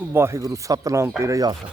ਵਾਹਿਗੁਰੂ ਸਤਨਾਮ ਤੇਰਾ ਆਸਾ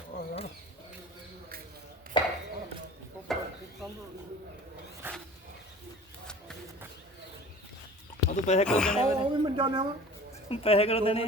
ਆ ਤੂੰ ਪੈਸੇ ਕਰੋ ਦੇਣੇ ਆ ਉਹ ਵੀ ਮੰਜਾ ਲਿਆਵਾਂ? ਪੈਸੇ ਕਰੋ ਦੇਣੇ?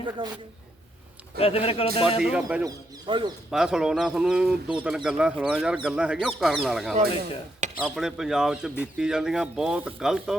ਪੈਸੇ ਮੇਰੇ ਕਰੋ ਬਸ ਦੇਣੇ ਠੀਕ ਆ ਬਹਿ ਜਾਓ। ਆਜੋ ਮੈਂ ਸੁਣਾਉਣਾ ਤੁਹਾਨੂੰ ਦੋ ਤਿੰਨ ਗੱਲਾਂ ਸੁਣਾਉਣਾ। ਯਾਰ ਗੱਲਾਂ ਹੈਗੀਆਂ ਉਹ ਕਰਨ ਵਾਲੀਆਂ ਬਾਈ ਆਪਣੇ ਪੰਜਾਬ 'ਚ ਬੀਤੀ ਜਾਂਦੀਆਂ ਬਹੁਤ ਗਲਤ।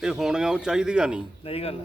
ਤੇ ਹੋਣੀਆਂ ਉਹ ਚਾਹੀਦੀਆਂ ਨਹੀਂ। ਨਹੀਂ ਗੱਲ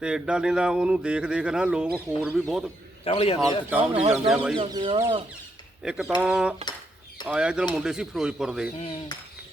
ਤੇ ਐਡਾ ਨਹੀਂ ਦਾ ਉਹਨੂੰ ਦੇਖ ਦੇਖ ਨਾ ਲੋਕ ਹੋਰ ਵੀ ਬਹੁਤ ਚਾਵਲ ਜਾਂਦੇ ਆ। ਹਾਲਤ ਚਾਂਵਲੀ ਜਾਂਦੇ ਆ ਬਾਈ। ਜਾਂਦੇ ਆ। ਇੱਕ ਤਾਂ ਆਇਆ ਇਧਰ ਮੁੰਡੇ ਸੀ ਫਿਰੋਜ਼ਪੁਰ ਦੇ। ਹੂੰ।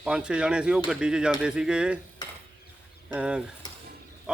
ਪੰਜ ਛੇ ਜਣੇ ਸੀ ਉਹ ਗੱਡੀ 'ਚ ਜਾਂਦੇ ਸੀਗੇ।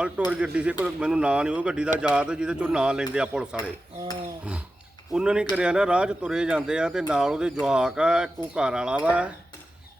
ਅਲਟੋ ਵਰਗੀ ਗੱਡੀ ਸੀ ਕੋਈ ਮੈਨੂੰ ਨਾਂ ਨਹੀਂ ਉਹ ਗੱਡੀ ਦਾ ਯਾਦ ਜਿਹਦੇ ਚੋਂ ਨਾਂ ਲੈਂਦੇ ਆ ਪੁਲਿਸ ਵਾਲੇ। ਹਾਂ। ਉਹਨਾਂ ਨੇ ਕਰਿਆ ਨਾ ਰਾਹ 'ਚ ਤੁਰੇ ਜਾਂਦੇ ਆ ਤੇ ਨਾਲ ਉਹਦੇ ਜਵਾਕ ਆ ਇੱਕੋ ਘਰ ਵਾਲਾ ਵਾ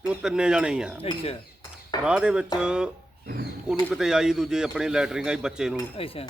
ਤੇ ਉਹ ਤਿੰਨੇ ਜਣੇ ਹੀ ਆ। ਅੱਛਾ। ਰਾਹ ਦੇ ਵਿੱਚ ਉਹਨੂੰ ਕਿਤੇ ਆਈ ਦੂਜੇ ਆਪਣੇ ਲੈਟਰਿੰਗ ਆਈ ਬੱਚੇ ਨੂੰ। ਅੱਛਾ।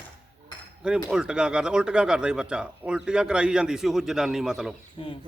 ਕਹਿੰਦੇ ਉਲਟੀਆਂ ਕਰਦਾ ਉਲਟੀਆਂ ਕਰਦਾ ਸੀ ਬੱਚਾ। ਉਲਟੀਆਂ ਕਰਾਈ ਜਾਂਦੀ ਸੀ ਉਹ ਜਨਾਨੀ ਮਤਲਬ। ਹੂੰ।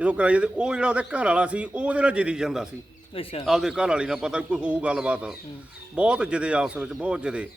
ਜਦੋਂ ਕਰਾਈ ਤੇ ਉਹ ਜਿਹੜਾ ਉਹਦੇ ਘਰ ਵਾਲਾ ਸੀ ਉਹ ਉਹਦੇ ਨਾਲ ਜਿੱਦੀ ਜਾਂਦਾ ਸੀ। ਅੱਛਾ। ਆਪਦੇ ਘਰ ਵਾਲੀ ਨਾਲ ਪਤਾ ਕੋਈ ਹੋਊ ਗੱਲਬਾਤ। ਬਹੁਤ ਜਿੱਦੇ ਆਪਸ ਵਿੱਚ ਬਹੁਤ ਜਿੱਦੇ।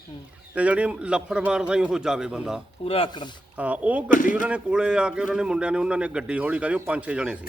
ਤੇ ਜਿਹੜੀ ਲੱਫੜ ਮਾਰਦਾ ਹੀ ਉਹ ਜਾਵੇ ਬੰਦਾ। ਪੂਰਾ ਆਕੜ ਹਾਂ ਉਹ ਗੱਡੀ ਉਹਨਾਂ ਨੇ ਕੋਲੇ ਆ ਕੇ ਉਹਨਾਂ ਨੇ ਮੁੰਡਿਆਂ ਨੇ ਉਹਨਾਂ ਨੇ ਗੱਡੀ ਹੌਲੀ ਕਰੀ ਉਹ ਪੰਜ ਛੇ ਜਣੇ ਸੀ।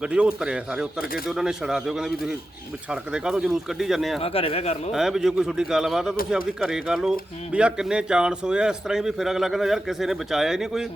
ਗੱਡੀ ਉਹ ਉਤਰੇ ਸਾਰੇ ਉਤਰ ਕੇ ਤੇ ਉਹਨਾਂ ਨੇ ਛੜਾ ਦਿਓ ਕਹਿੰਦੇ ਵੀ ਤੁਸੀਂ ਵੀ ਸੜਕ ਤੇ ਕਾਹਤੋਂ ਜਲੂਸ ਕੱਢੀ ਜਾਂਦੇ ਆ? ਆ ਘਰੇ ਵੇ ਕਰ ਲੋ ਐ ਵੀ ਜੇ ਕੋਈ ਛੋਟੀ ਗੱਲਬਾਤ ਆ ਤੁਸੀਂ ਆਪਦੀ ਘਰੇ ਕਰ ਲਓ। ਵੀ ਆ ਕਿੰਨੇ ਚਾਂਸ ਹੋਏ ਆ ਇਸ ਤਰ੍ਹਾਂ ਹੀ ਵੀ ਫਿਰ ਅਗਲਾ ਕਹਿੰਦਾ ਯਾਰ ਕਿਸੇ ਨੇ ਬਚਾਇਆ ਹੀ ਨਹੀਂ ਕੋਈ।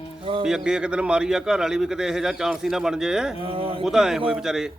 ਵੀ ਅੱਗੇ ਇੱਕ ਦਿਨ ਮਾਰੀ ਆ ਘਰ ਵਾਲੀ ਵੀ ਕਿਤੇ ਇਹੋ ਜਿਹਾ ਚਾਂਸ ਹੀ ਨਾ ਬਣ ਜੇ। ਉਹ ਤਾਂ ਐ ਹੋਏ ਵਿਚਾਰੇ।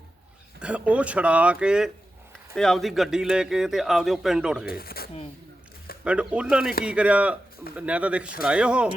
ਉਹ ਛੜਾ ਕੇ ਤੇ ਆਪਦੀ ਗੱਡੀ ਲੈ ਕੇ ਤੇ ਆਪਦੇ ਉਹ ਪਿੰਡ ਉੱਠ ਗਏ। ਹੂੰ। ਪਿੰਡ ਉਹਨਾਂ ਨੇ ਕੀ ਕਰਿਆ? ਨਾ ਤਾਂ ਦੇਖ ਛੜਾਏ ਉਹ।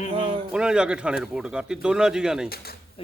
ਉਹਨਾਂ ਨੇ ਜਾ ਕੇ ਥਾਣੇ ਰਿਪੋਰਟ ਕਰਤੀ ਦੋਨਾਂ ਜੀਆਂ ਨੇ।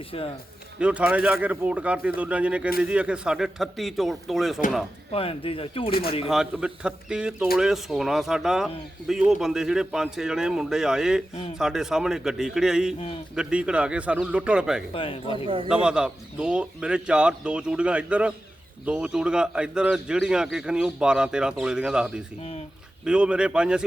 ਅੱਛਾ। ਜਦੋਂ ਥਾਣੇ ਜਾ ਕੇ ਰਿਪੋਰਟ ਕਰਤੀ ਦੋਨਾਂ ਜੀ ਨੇ ਕਹਿੰਦੇ ਜੀ ਆਖੇ ਸਾਡੇ 38 ਚੋ- ਤੋਲੇ ਸੋਨਾ। ਭੈਣ ਦੀ ਜਾ ਝੂੜੀ ਮਾਰੀ ਗਈ। ਹਾਂ ਵੀ 38 ਤੋਲੇ ਸੋਨਾ ਸਾਡਾ। ਵੀ ਉਹ ਬੰਦੇ ਜਿਹੜੇ ਪੰਜ ਛੇ ਜਣੇ ਮੁੰਡੇ ਆਏ ਸਾਡੇ ਸਾਹਮਣੇ ਗੱਡੀ ਕਢਾਈ ਗੱਡੀ ਕਢਾ ਕੇ ਸਾਨੂੰ ਲੁੱਟਣ ਪੈ ਗਏ। ਭੈਣ ਦਵਾ ਦਾ ਦੋ ਮੇਰੇ ਚਾਰ ਦੋ ਚੂੜੀਆਂ ਇੱਧਰ ਦੋ ਚੂੜੀਆਂ ਇੱਧਰ ਜਿਹੜੀਆਂ ਕਿ ਖਨੀ ਉਹ 12 13 ਤੋਲੇ ਦੀਆਂ ਦੱਸਦੀ ਸੀ। ਹੂੰ। ਵੀ ਉਹ ਮੇਰੇ ਪਾਈਆਂ ਸੀ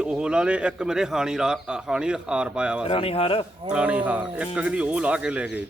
ਉਹ ਲਾ ਲੇ ਇੱਕ ਮੇਰੇ ਹਾਣੀ ਰਾ- ਹਾਣੀ ਹਾਰ ਪਾਇਆ ਵਾ। ਸੀ। ਰਾਣੀ ਹਾਰ। ਪੁਰਾਣੀ ਹਾਰ। ਇੱਕ ਕਹਿੰਦੀ ਉਹ ਲਾ ਕੇ ਲੈ ਗਏ।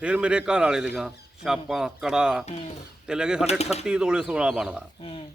ਫਿਰ ਮੇਰੇ ਘਰ ਵਾਲੇ ਦੀਆਂ ਛਾਪਾਂ ਕੜਾ ਤੇ ਲੈ ਗਏ ਸਾਡੇ 38 ਤੋਲੇ ਸੋਨਾ ਬਣਦਾ। ਹੂੰ।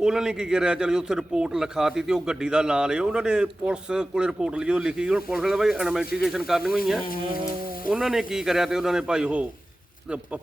ਉਹਨਾਂ ਨੇ ਕੀ ਕਰਿਆ ਚਲੋ ਉੱਥੇ ਰਿਪੋਰਟ ਲਿਖਾਤੀ ਤੇ ਉਹ ਗੱਡੀ ਦਾ ਨਾਂ ਲਿਆ ਉਹਨਾਂ ਨੇ ਪੁਲਿਸ ਕੋਲੇ ਰਿਪੋਰਟ ਲਈ ਉਹ ਲਿਖੀ ਹੁਣ ਪੁਲਿਸ ਵਾਲੇ ਭਾਈ ਇਨਵੈਸਟੀਗੇਸ਼ਨ ਕਰਨੀ ਹੋਈ ਹੈ। ਉਹਨਾਂ ਨੇ ਕੀ ਕਰਿਆ ਤੇ ਉਹਨਾਂ ਨੇ ਭਾਈ ਉਹ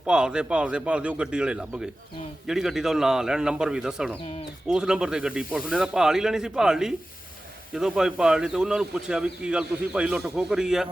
ਭਾਲਦੇ ਭਾਲਦੇ ਭਾਲਦੇ ਉਹ ਗੱਡੀ ਵਾਲੇ ਲੱਭ ਗਏ। ਜਿਹੜੀ ਗੱਡੀ ਦਾ ਉਹ ਨਾਂ ਲੈਣ ਨੰਬਰ ਵੀ ਦੱਸਣ। ਉਸ ਨੰਬਰ ਤੇ ਗੱਡੀ ਪੁਲਿਸ ਨੇ ਤਾਂ ਭਾਲ ਹੀ ਲੈਣੀ ਸੀ ਭਾਲ ਲਈ। ਜਦੋਂ ਭਾਈ ਭਾਲ ਲਈ ਤੇ ਉਹਨਾਂ ਨੂੰ ਪੁੱਛਿਆ ਵੀ ਕੀ ਗੱਲ ਤੁਸੀਂ ਭਾਈ ਲੁੱਟ ਖੋਹ ਕਰੀ ਆ?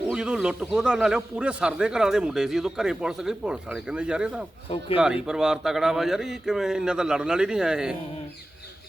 ਉਹ ਜਦੋਂ ਲੁੱਟ ਖੋਹ ਦਾ ਨਾਲੇ ਉਹ ਪੂਰੇ ਸਰਦੇ ਘਰਾਂ ਦੇ ਮੁੰਡੇ ਸੀ ਉਦੋਂ ਘਰੇ ਪੁਲਿਸ ਗਈ ਪੁਲਿਸ ਵਾਲੇ ਕਹਿੰਦੇ ਯਾਰ ਇਹ ਤਾਂ ਘਰ ਹੀ ਪਰਿਵਾਰ ਤਕੜਾ ਵਾ ਯਾਰ ਇਹ ਕਿਵੇਂ ਇਹਨਾਂ ਦਾ ਲੜਨ ਵਾਲੀ ਨਹੀਂ ਹੈ ਇਹ?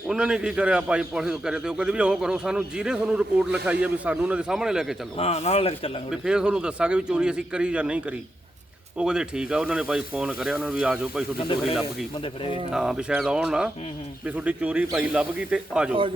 ਉਹਨਾਂ ਨੇ ਕੀ ਕਰਿਆ ਭਾਈ ਪੁਲਿਸ ਤੋਂ ਕਰੇ ਤੇ ਉਹ ਕਹਿੰਦੇ ਵੀ ਉਹ ਕਰੋ ਸਾਨੂੰ ਜਿਹਨੇ ਤੁਹਾਨੂੰ ਰਿਪੋਰਟ ਲਿਖਾਈ ਆ ਵੀ ਸਾਨੂੰ ਉਹਨਾਂ ਦੇ ਸਾਹਮਣੇ ਲੈ ਕੇ ਚੱਲੋ। ਹਾਂ ਨਾਲ ਲੈ ਕੇ ਚੱਲਾਂਗੇ। ਵੀ ਫੇਰ ਤੁਹਾਨੂੰ ਦੱਸਾਂਗੇ ਵੀ ਚੋਰੀ ਅਸੀਂ ਕਰੀ ਜਾਂ ਨਹੀਂ ਕਰੀ। ਉਹ ਕਹਿੰਦੇ ਠੀਕ ਆ ਉਹਨਾਂ ਨੇ ਭਾਈ ਫੋਨ ਕਰਿਆ ਉਹਨਾਂ ਨੂੰ ਵੀ ਆ ਜਾਓ ਭਾਈ ਤੁਹਾਡੀ ਚੋਰੀ ਲੱਭ ਗਈ। ਬੰਦੇ ਫੜੇ। ਗਏ ਹਾਂ ਵੀ ਸ਼ਾਇਦ ਆਉਣ ਨਾ ਵੀ ਤੁਹਾਡੀ ਚੋਰੀ ਭਾਈ ਲੱਭ ਗਈ ਤੇ ਆ ਜਾਓ।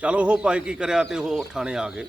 ਚਲੋ ਉਹ ਭਾਈ ਕੀ ਕਰਿਆ ਤੇ ਉਹ ਥਾਣੇ ਆ ਗਏ।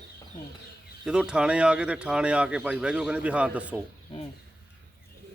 ਜਦੋਂ ਥਾਣੇ ਆ ਗਏ ਤੇ ਥਾਣੇ ਆ ਕੇ ਭਾਈ ਬਹਿ ਗਏ ਉਹ ਕਹਿੰਦੇ ਵੀ ਹਾਂ ਦੱਸੋ। ਹੂੰ।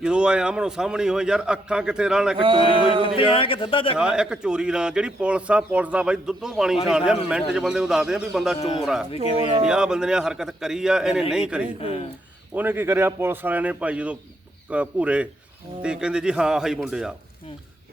ਜਦੋਂ ਆਏ ਆਮਣੋ ਸਾਹਮਣੇ ਹੋਏ ਯਾਰ ਅੱਖਾਂ ਕਿੱਥੇ ਰਹਿਣ ਇੱਕ ਚੋਰੀ ਹੋਈ ਹੁੰਦੀ ਆ। ਕਿ ਥੱਦਾ ਜਾ ਹਾਂ ਇੱਕ ਚੋਰੀ ਨਾਲ ਜਿਹੜੀ ਪੁਲਿਸ ਆ ਪੁਲਿਸ ਦਾ ਬਾਈ ਦੁੱਧੋਂ ਪਾਣੀ ਛਾਣਦੇ ਆ ਮਿੰਟ 'ਚ ਬੰਦੇ ਨੂੰ ਦੱਸਦੇ ਆ ਵੀ ਬੰਦਾ ਚੋਰ ਆ। ਵੀ ਆਹ ਬੰਦੇ ਨੇ ਆਹ ਹਰਕਤ ਕਰੀ ਆ ਇਹਨੇ ਨਹੀਂ ਕਰੀ। ਉਹਨੇ ਕੀ ਕਰਿਆ ਪੁਲਿਸ ਵਾਲਿਆਂ ਨੇ ਭਾਈ ਜਦੋਂ ਕ- ਘੂਰੇ ਤੇ ਕਹਿੰਦੇ ਜੀ ਹਾਂ ਆਹੀ ਮੁੰਡੇ ਆ।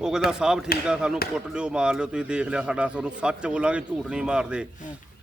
ਉਹ ਕਹਿੰਦਾ ਸਾਹਿਬ ਠੀਕ ਆ ਸਾਨੂੰ ਕੁੱਟ ਲਿਓ ਮਾਰ ਲਿਓ ਤੁਸੀਂ ਦੇਖ ਲਿਆ ਸਾਡਾ ਤੁਹਾਨੂੰ ਸੱਚ ਬੋਲਾਂਗੇ ਝੂਠ ਨਹੀਂ ਮਾਰਦੇ।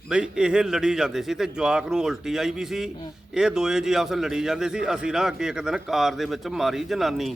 ਬਈ ਇਹ ਲੜੀ ਜਾਂਦੇ ਸੀ ਤੇ ਜਵਾਕ ਨੂੰ ਉਲਟੀ ਆਈ ਵੀ ਸੀ। ਇਹ ਦੋਏ ਜੀ ਆਪਸ ਲੜੀ ਜਾਂਦੇ ਸੀ। ਅਸੀਂ ਨਾ ਅੱਗੇ ਇੱਕ ਦਿਨ ਕਾਰ ਦੇ ਵਿੱਚ ਮਾਰੀ ਜਨਾਨੀ।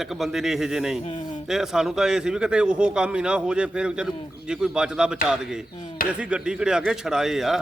ਇੱਕ ਬੰਦੇ ਨੇ ਇਹੋ ਜਿਹੇ ਨਹੀਂ। ਤੇ ਸਾਨੂੰ ਤਾਂ ਇਹ ਸੀ ਵੀ ਕਿਤੇ ਉਹ ਕੰਮ ਹੀ ਨਾ ਹੋ ਜੇ ਫਿਰ ਚਲੋ ਜੇ ਕੋਈ ਬਚਦਾ ਬਚਾ ਦਗੇ। ਤੇ ਅਸੀਂ ਗੱਡੀ ਕਢਿਆ ਕੇ ਛੜਾਏ ਆ।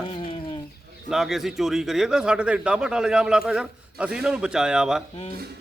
ਨਾ ਕਿ ਅਸੀਂ ਚੋਰੀ ਕਰੀਏ ਤਾਂ ਸਾਡੇ ਤੇ ਏਡਾ ਵੱਡਾ ਇਲਜ਼ਾਮ ਲਾਤਾ ਯਾਰ ਅਸੀਂ ਇਹਨਾਂ ਨੂੰ ਬਚਾਇਆ ਵਾ।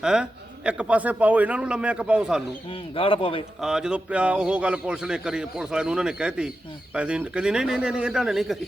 ਹੈ? ਇੱਕ ਪਾਸੇ ਪਾਓ ਇਹਨਾਂ ਨੂੰ ਲੰਮੇ ਇੱਕ ਪਾਓ ਸਾਨੂੰ। ਹੂੰ ਗਾੜ ਪਵੇ। ਆ ਜਦੋਂ ਪਿਆ ਉਹ ਗੱਲ ਪੁਲਿਸ ਨੇ ਕਰੀ ਪੁਲਿਸ ਵਾਲਿਆਂ ਨੂੰ ਉਹਨਾਂ ਨੇ ਕਹਿਤੀ ਪੈਸੇ ਕਹਿੰਦੀ ਨਹੀਂ ਨਹੀਂ ਨਹੀਂ ਇਹਨਾਂ ਨੇ ਨਹੀਂ ਕਰੀ।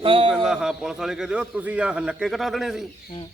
ਉਹ ਕਹਿੰਦਾ ਹਾਂ ਪੁਲਿਸ ਵਾਲੇ ਕਹਿੰਦੇ ਉਹ ਤੁਸੀਂ ਆ ਨੱਕੇ ਕਟਾ ਦੇਣੇ ਸੀ। ਹੂੰ।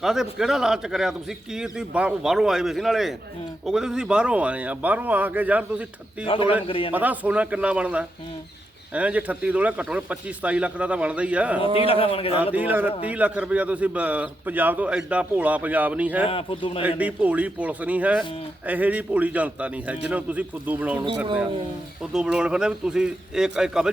ਕਾਹਦੇ ਕਿਹੜਾ ਲਾਲਚ ਕਰਿਆ ਤੁਸੀਂ? ਕੀ ਤੁਸੀਂ ਬਾਹਰ- ਬਾਹਰੋਂ ਆਏ ਵੇ ਸੀ ਨਾਲੇ? ਉਹ ਕਹਿੰਦੇ ਤੁਸੀਂ ਬਾਹਰੋਂ ਆਏ ਆ ਬਾਹਰੋਂ ਆ ਕੇ ਯਾਰ ਤੁਸੀਂ 38 ਗਲਤ ਕੰਮ ਕਰੀ ਤੋਲੇ। ਪਤਾ ਸੋਨਾ ਕਿੰਨਾ ਬਣਦਾ? ਹੂੰ। ਐ ਜੇ 38 ਤੋਲੇ ਘੱਟੋ ਘੱਟ 25 27 ਲੱਖ ਦਾ ਤਾਂ ਬਣਦਾ ਹੀ ਆ। 30 ਲੱਖ ਬਣ ਕੇ ਹਾਂ, ਚੱਲ 30 ਲੱਖ 30 ਲੱਖ ਰੁਪਇਆ ਤੁਸੀਂ ਬ- ਪੰਜਾਬ ਤੋਂ ਐਡਾ ਭੋਲਾ ਪੰਜਾਬ ਨਹੀਂ ਹੈ। ਹਾਂ ਫੁੱਦੂ ਐਡੀ ਭੋਲੀ ਪੁਲਿਸ ਨਹੀਂ ਹੈ। ਇਹੋ ਜੀ ਭੋਲੀ ਜਨਤਾ ਨਹੀਂ ਹੈ ਜਿਹਨੂੰ ਤੁਸੀਂ ਫੁੱਦੂ ਬਣਾਉਣ ਨੂੰ ਫਿਰਦੇ ਆ। ਫੁੱਦੂ ਬਣਾਉਣ ਨੂੰ ਫਿਰਦੇ ਵੀ ਤੁਸੀਂ ਇੱਕ ਇੱਕ ਕਬਲ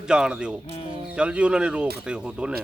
ਜਾਣ ਦਿਓ। ਚੱਲ ਜੀ ਉਹਨਾਂ ਨੇ ਰੋਕਤੇ ਉਹ ਦੋਨੇ।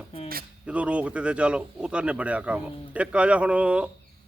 ਜਦੋਂ ਰੋਕਤੇ ਤੇ ਚੱਲ ਉਹ ਤਾਂ ਨਿਬੜਿਆ ਕੰਮ। ਇੱਕ ਆ ਜਾ ਹੁਣ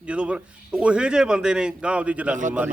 ਜਦੋਂ ਫਿਰ ਉਹੇ ਜੇ ਬੰਦੇ ਨੇ ਗਾਂ ਆਪਦੀ ਜਨਾਨੀ ਮਾਰੀ।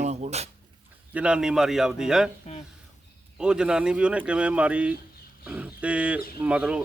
ਜਨਾਨੀ ਮਾਰੀ ਆਪਦੀ ਹੂੰ। ਉਹ ਜਨਾਨੀ ਵੀ ਉਹਨੇ ਕਿਵੇਂ ਮਾਰੀ? ਤੇ ਮਤਲਬ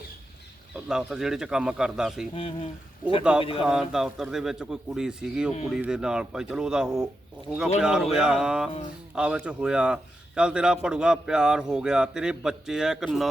ਦਫ਼ਤਰ ਜਿਹੜੇ ਚ ਕੰਮ ਕਰਦਾ ਸੀ ਹੂੰ ਹੂੰ। ਉਹ ਦਾ ਹਾਂ ਦਫ਼ਤਰ ਦੇ ਵਿੱਚ ਕੋਈ ਕੁੜੀ ਸੀਗੀ ਉਹ ਕੁੜੀ ਦੇ ਨਾਲ ਭਾਈ ਚਲੋ ਉਹਦਾ ਹੋ ਹੋ ਗਿਆ ਪਿਆਰ ਹੋਇਆ ਹਾਂ ਆ ਵਿੱਚ ਹੋਇਆ। ਚੱਲ ਤੇਰਾ ਪੜੂਗਾ ਪਿਆਰ ਹੋ ਗਿਆ ਤੇਰੇ ਬੱਚੇ ਆ ਇੱਕ 9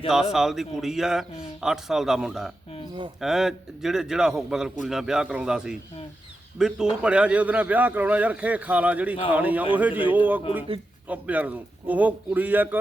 10 ਸਾਲ ਦੀ ਕੁੜੀ ਆ 8 ਸਾਲ ਦਾ ਮੁੰਡਾ। ਹੈ। ਜਿਹੜੇ ਜਿਹੜਾ ਉਹ ਮਤਲਬ ਕੁੜੀ ਨਾਲ ਵਿਆਹ ਕਰਾਉਂਦਾ ਸੀ। ਵੀ ਤੂੰ ਪੜਿਆ ਜੇ ਉਹਦੇ ਨਾਲ ਵਿਆਹ ਕਰਾਉਣਾ ਯਾਰ ਖੇ ਖਾਲਾ ਜਿਹੜੀ ਖਾਣੀ ਆ ਉਹੇ ਜੀ ਉਹ ਆ ਕੁੜੀ ਉਹ ਯਾਰ ਉਹ ਕੁੜੀ ਇੱਕ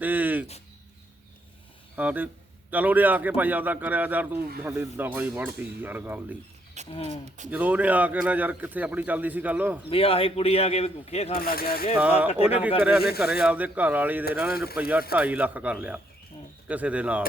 ਤੇ ਹਾਂ ਤੇ ਚਲੋ ਉਹਨੇ ਆ ਕੇ ਭਾਈ ਆਪਦਾ ਕਰਿਆ ਯਾਰ ਤੂੰ ਸਾਡੇ ਦਫਾ ਹੀ ਵੜਤੀ ਯਾਰ ਗੱਲ ਦੀ। ਹੂੰ। ਜਦੋਂ ਉਹਨੇ ਆ ਕੇ ਨਾ ਯਾਰ ਕਿੱਥੇ ਆਪਣੀ ਚੱਲਦੀ ਸੀ ਗੱਲ? ਵੀ ਆਹੀ ਕੁੜੀ ਆ ਕੇ ਖੇ ਖਾਣ ਲੱਗ ਗਿਆ ਕਿ ਹਾਂ ਉਹਨੇ ਕੀ ਕਰਿਆ ਤੇ ਘਰੇ ਆਪਦੇ ਘਰ ਵਾਲੀ ਦੇ ਇਹਨਾਂ ਨੇ ਰੁਪਈਆ 2.5 ਲੱਖ ਕਰ ਲਿਆ। ਕਿਸੇ ਦੇ ਨਾਲ।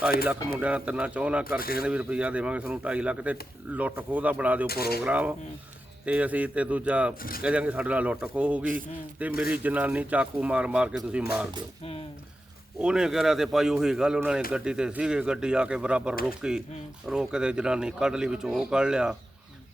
2.5 ਲੱਖ ਮੁੰਡਿਆਂ ਨਾਲ ਤਿੰਨਾਂ ਚੌਹਾਂ ਕਰਕੇ ਕਹਿੰਦੇ ਵੀ ਰੁਪਈਆ ਦੇਵਾਂਗੇ ਤੁਹਾਨੂੰ 2.5 ਲੱਖ ਤੇ ਲੁੱਟ ਖੋਹ ਦਾ ਬਣਾ ਦਿਓ ਪ੍ਰੋਗਰਾਮ। ਤੇ ਅਸੀਂ ਤੇ ਦੂਜਾ ਕਹਿ ਦਿਆਂਗੇ ਸਾਡੇ ਨਾਲ ਲੁੱਟ ਖੋਹ ਹੋਊਗੀ ਤੇ ਮੇਰੀ ਜਨਾਨੀ ਚਾਕੂ ਮਾਰ ਮਾਰ ਕੇ ਤੁਸੀਂ ਮਾਰ ਦਿਓ। ਹੂੰ। ਉਹਨੇ ਕਰਿਆ ਤੇ ਭਾਈ ਉਹੀ ਗੱਲ ਉਹਨਾਂ ਨੇ ਗੱਡੀ ਤੇ ਸੀਗੇ ਗੱਡੀ ਆ ਕੇ ਬਰਾਬਰ ਰੋਕੀ। ਰੋਕ ਕੇ ਤੇ ਜਨਾਨੀ ਕੱਢ ਲਈ ਵਿੱਚੋਂ ਉਹ ਕੱਢ ਲਿਆ।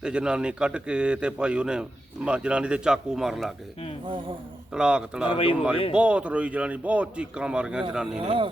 ਤੇ ਜਨਾਨੀ ਕੱਢ ਕੇ ਤੇ ਭਾਈ ਉਹਨੇ ਮਾ- ਜਨਾਨੀ ਦੇ ਚਾਕੂ ਲੱਗੇ ਹਾਂ ਹਾਂ ਤੜਾਕ ਤੜਾਕ ਜੋ ਮਾਰੀ। ਬਹੁਤ ਰੋਈ ਜਨਾਨੀ ਬਹੁਤ ਚੀਕਾਂ ਮਾਰੀਆਂ ਜਨਾਨੀ ਨੇ।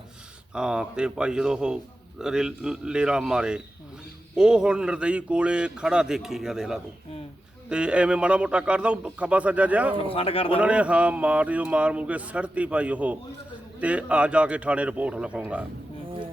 ਹਾਂ ਤੇ ਭਾਈ ਜਦੋਂ ਉਹ ਰੇਲ- ਲੇਰਾ ਮਾਰੇ ਉਹ ਹੁਣ ਨਰਦਈ ਕੋਲੇ ਖੜਾ ਦੇਖੀ ਗਿਆ ਦੇਖ ਲਾ ਤੂੰ। ਤੇ ਐਵੇਂ ਮਾੜਾ ਮੋਟਾ ਕਰਦਾ ਉਹ ਖੱਬਾ ਸੱਜਾ ਜਿਹਾ। ਉਹਨਾਂ ਨੇ ਹਾਂ ਮਾਰ ਜੋ ਮਾਰ ਮੁਰ ਕੇ ਸੜਤੀ ਭਾਈ ਉਹ ਤੇ ਆ ਜਾ ਕੇ ਥਾਣੇ ਰਿਪੋਰਟ ਲਿਖਾਉਂਗਾ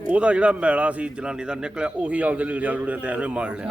ਉਹਦਾ ਜਿਹੜਾ ਮੈਲਾ ਸੀ ਜਨਾਨੀ ਦਾ ਨਿਕਲਿਆ ਉਹੀ ਆਪਦੇ ਲੀੜਿਆਂ ਲੂੜਿਆਂ ਤੇ ਐਵੇਂ ਮਾਰ ਲਿਆ।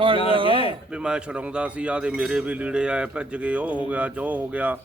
ਵੀ ਮੈਂ ਛਡਾਉਂਦਾ ਸੀ ਆ ਦੇ ਮੇਰੇ ਵੀ ਲੀੜੇ ਆਏ ਭੱਜ ਗਏ ਉਹ ਹੋ ਗਿਆ ਜੋ ਹੋ ਗਿਆ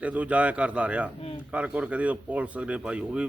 ਤੇ ਤੂੰ ਜਾਏ ਕਰਦਾ ਰਿਹਾ। ਕਰ ਕਰ ਕਦੀ ਪੁਲਿਸ ਨੇ ਭਾਈ ਉਹ ਵੀ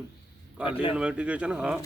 ਕਰ ਲਈ ਇਨਵੈਸਟੀਗੇਸ਼ਨ ਹਾਂ।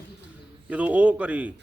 ਜਦੋਂ ਉਹ ਕਰੀ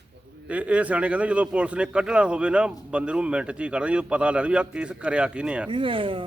ਤੇ ਇਹ ਸਿਆਣੇ ਕਹਿੰਦੇ ਜਦੋਂ ਪੁਲਿਸ ਨੇ ਕੱਢਣਾ ਹੋਵੇ ਨਾ ਬੰਦੇ ਨੂੰ ਮਿੰਟ 'ਚ ਹੀ ਕੱਢਦਾ ਜਦੋਂ ਪਤਾ ਲੱਗਦਾ ਵੀ ਆ ਕੇਸ ਕਰਿਆ ਕਿਹਨੇ ਆ।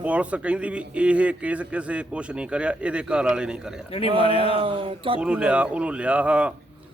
ਪੁਲਿਸ ਕਹਿੰਦੀ ਵੀ ਇਹ ਕੇਸ ਕਿਸੇ ਕੁਛ ਨਹੀਂ ਕਰਿਆ ਇਹਦੇ ਘਰ ਵਾਲੇ ਨਹੀਂ ਕਰਿਆ। ਜਿਹੜੀ ਮਾਰਿਆ। ਉਹਨੂੰ ਲਿਆ ਉਹਨੂੰ ਲਿਆ ਹਾਂ।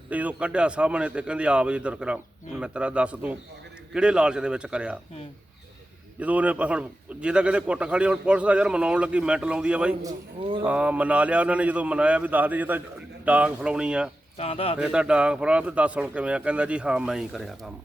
ਤੇ ਜਦੋਂ ਕੱਢਿਆ ਸਾਹਮਣੇ ਤੇ ਕਹਿੰਦੀ ਆ ਬਈ ਇਧਰ ਕਰਾਂ ਮੈਂ ਤੇਰਾ ਦੱਸ ਤੂੰ ਕਿਹੜੇ ਲਾਲਚ ਦੇ ਵਿੱਚ ਕਰਿਆ। ਜਦੋਂ ਉਹਨੇ ਹੁਣ ਜਿਹਦਾ ਕਹਿੰਦੇ ਕੁੱਟ ਖਾਲੀ ਹੁਣ ਪੁਲਿਸ ਦਾ ਯਾਰ ਮਨਾਉਣ ਲੱਗੀ ਮਿੰਟ ਲਾਉਂਦੀ ਆ ਬਾਈ। ਹਾਂ ਮਨਾ ਲਿਆ ਉਹਨਾਂ ਨੇ ਜਦੋਂ ਮਨਾਇਆ ਵੀ ਦੱਸ ਦੇ ਜੇ ਤਾਂ ਡਾਂਗ ਫਲਾਉਣੀ ਆ। ਤਾਂ ਦਾ ਫੇਰ ਤਾਂ ਡਾਂਗ ਫਲਾ ਤੇ ਦੱਸ ਹੁਣ ਕਿਵੇਂ ਆ ਕਹਿੰਦਾ ਜੀ ਹਾਂ ਮੈਂ ਹੀ ਕਰਿਆ ਕੰਮ।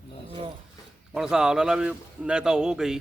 ਹੁਣ ਹਿਸਾਬ ਲਾ ਲਾ ਵੀ ਨਾ ਤਾਂ ਉਹ ਗਈ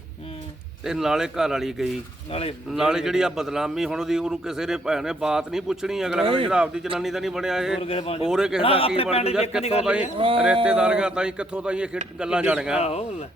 ਤੇ ਨਾਲੇ ਘਰ ਵਾਲੀ ਗਈ। ਨਾਲੇ ਨਾਲੇ ਜਿਹੜੀ ਆ ਬਦਨਾਮੀ ਹੁਣ ਉਹਦੀ ਉਹਨੂੰ ਕਿਸੇ ਨੇ ਭੈਣ ਨੇ ਬਾਤ ਨਹੀਂ ਪੁੱਛਣੀ ਅਗਲਾ ਕਹਿੰਦਾ ਜਿਹੜਾ ਆਪਦੀ ਜਨਾਨੀ ਦਾ ਨਹੀਂ ਬਣਿਆ ਇਹ ਹੋਰ ਇਹ ਕਿਸੇ ਦਾ ਕੀ ਬਣ ਜੂ ਕਿੱਥੋਂ ਤਾਈ ਰਿਸ਼ਤੇਦਾਰੀਆਂ ਤਾਈ ਕਿੱਥੋਂ ਤਾਈ ਇਹ ਗੱਲਾਂ ਜਾਣੀਆਂ।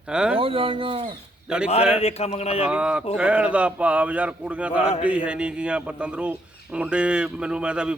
ਹੈ? ਹੋ ਜਾਣੀਆਂ ਜਾਨੀ ਮਾਰੇ ਰੇਖਾ ਮੰਗਣਾ ਜਾ ਹਾਂ ਕਹਿਣ ਦਾ ਭਾਵ ਯਾਰ ਕੁੜੀਆਂ ਤਾਂ ਅੱਗੇ ਹੀ ਹੈ ਨਹੀਂ ਗੀਆਂ ਪਤੰਦਰੋ ਮੁੰਡੇ ਮੈਨੂੰ ਮੈਂ ਤਾਂ ਵੀ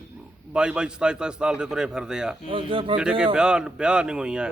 22 22 27 27 ਸਾਲ ਦੇ ਤੁਰੇ ਫਿਰਦੇ ਆ। ਜਿਹੜੇ ਕਿ ਵਿਆਹ ਵਿਆਹ ਨਹੀਂ ਹੋਈਆਂ।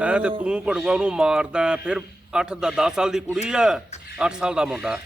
ਹੈ ਤੇ ਤੂੰ ਪੜੂਗਾ ਉਹਨੂੰ ਮਾਰਦਾ ਫਿਰ 8 ਦਾ 10 ਸਾਲ ਦੀ ਕੁੜੀ ਆ 8 ਸਾਲ ਦਾ ਮੁੰਡਾ।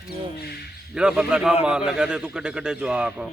ਜਿਹੜਾ ਬੰਦਾ ਕਾ ਮਾਰ ਲੱਗਾ ਤੇ ਤੂੰ ਕਿੱਡੇ ਕਿੱਡੇ ਜਵਾਕ ਹੂੰ।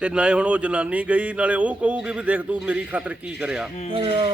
ਤੇ ਨਾਲੇ ਹੁਣ ਉਹ ਜਨਾਨੀ ਗਈ ਨਾਲੇ ਉਹ ਕਹੂਗੀ ਵੀ ਦੇਖ ਤੂੰ ਮੇਰੀ ਖਾਤਰ ਕੀ ਕਰਿਆ।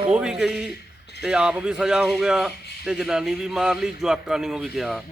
ਉਹ ਵੀ ਗਈ ਤੇ ਆਪ ਵੀ ਸਜ਼ਾ ਹੋ ਗਿਆ ਤੇ ਜਨਾਨੀ ਵੀ ਮਾਰ ਲਈ ਜਵਾਕਾਂ ਨੇ ਉਹ ਵੀ ਗਿਆ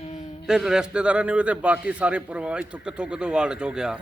ਤੇ ਰਿਸ਼ਤੇਦਾਰਾਂ ਨੇ ਵੀ ਤੇ ਬਾਕੀ ਸਾਰੇ ਪਰਿਵਾਰ ਇੱਥੋਂ ਕਿੱਥੋਂ ਕਿੱਥੋਂ ਵਾਰਡ ਚੋਂ ਗਿਆ।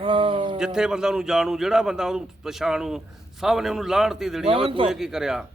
ਜਿੱਥੇ ਬੰਦਾ ਉਹਨੂੰ ਜਾਣੂ ਜਿਹੜਾ ਬੰਦਾ ਉਹਨੂੰ ਪਛਾਣੂ ਸਭ ਨੇ ਉਹਨੂੰ ਲਾਹਣਤੀ ਦੇਣੀ ਆ ਵੀ ਤੂੰ ਇਹ ਕੀ ਕਰਿਆ?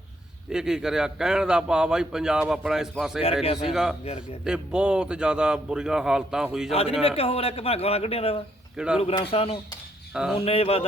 ਇਹ ਕੀ ਕਰਿਆ? ਕਹਿਣ ਦਾ ਭਾਵ ਆਈ ਪੰਜਾਬ ਆਪਣਾ ਇਸ ਪਾਸੇ ਹੈ ਨਹੀਂ ਸੀਗਾ। ਤੇ। ਬਹੁਤ ਜ਼ਿਆਦਾ ਬੁਰੀਆਂ ਹਾਲਤਾਂ ਹੋਈ ਅੱਜ ਨਹੀਂ ਜਾਂਦੀਆਂ ਮੈਂ ਕਿਹਾ ਹੋਰ ਇੱਕ ਭਾ ਗਾਲਾਂ ਕੱਢੀਆਂ ਦਾ ਵਾ। ਕਿਹੜਾ? ਗੁਰੂ ਗ੍ਰੰਥ ਸਾਹਿਬ ਨੂੰ। ਮੁੰਨੇ ਬਾਦ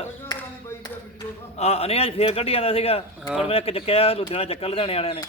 ਆ ਅਨੇ ਅੱਜ ਫੇਰ ਕੱਢੀ ਜਾਂਦਾ ਸੀਗਾ। ਹੁਣ ਮੈਂ ਇੱਕ ਚੱਕਿਆ ਲੁਧਿਆਣਾ ਚੱਕਾ ਲੁਧਿਆਣੇ ਵਾਲਿਆਂ ਨੇ।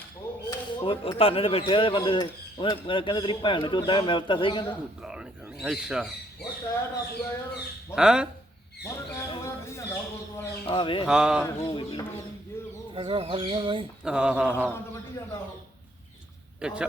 ਉਹ ਉਹ ਧਰਨੇ ਤੇ ਬੈਠੇ ਉਹਦੇ ਬੰਦੇ ਦੇ। ਉਹਨੇ ਕਹਿੰਦੇ ਤੇਰੀ ਭੈਣ ਨੂੰ ਚੋਦਾ ਮੈਂ ਤਾਂ ਸਹੀ ਕਹਿੰਦਾ। ਗਾਲ ਨਹੀਂ ਕਰਨੀ ਅੱਛਾ। ਹੈ? ਆ ਵੇ ਹਾਂ। ਅਸਾਂ ਹਰੀਆਂ ਨਹੀਂ ਹਾਂ ਹਾਂ ਹਾਂ। ਅੱਛਾ।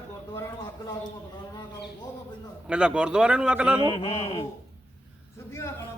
ਕਹਿੰਦਾ ਗੁਰਦੁਆਰੇ ਨੂੰ ਅੱਗ ਲਾ ਦੂੰ?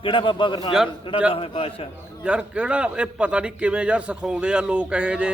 ਕਿਹੜਾ ਬਾਬਾ ਕਰਨਾਲ ਯਾਰ, ਕਿਹੜਾ ਯਾਰ- ਦਸਵੇਂ ਪਾਤਸ਼ਾਹ ਯਾਰ ਕਿਹੜਾ ਇਹ ਪਤਾ ਨਹੀਂ ਕਿਵੇਂ ਯਾਰ ਸਿਖਾਉਂਦੇ ਆ ਲੋਕ ਇਹ ਜੇ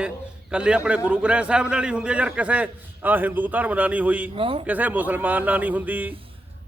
ਕੱਲੇ ਆਪਣੇ ਗੁਰੂ ਗ੍ਰੰਥ ਸਾਹਿਬ ਨਾਲ ਹੀ ਹੁੰਦੀ ਆ ਯਾਰ ਕਿਸੇ ਆ ਹਿੰਦੂ ਧਰਮ ਨਾਲ ਨਹੀਂ ਹੋਈ। ਕਿਸੇ ਮੁਸਲਮਾਨ ਨਾਲ ਨਹੀਂ ਹੁੰਦੀ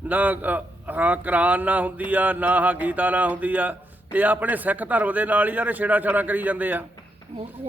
ਨਾ ਅ, ਹਾਂ ਕੁਰਾਨ ਨਾਲ ਹੁੰਦੀ ਆ ਨਾ ਹਾਂ ਗੀਤਾ ਨਾਲ ਹੁੰਦੀ ਆ ਤੇ ਆਪਣੇ ਸਿੱਖ ਧਰਮ ਦੇ ਨਾਲ ਹੀ ਯਾਰ ਛੇੜਾ ਛਾੜਾ ਕਰੀ ਜਾਂਦੇ ਆ।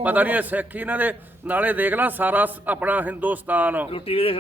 ਪਤਾ ਨਹੀਂ ਇਹ ਸਿੱਖ ਹੀ ਇਹਨਾਂ ਦੇ ਨਾਲੇ ਦੇਖ ਲੈ ਸਾਰਾ ਸ- ਆਪਣਾ ਹਿੰਦੁਸਤਾਨ।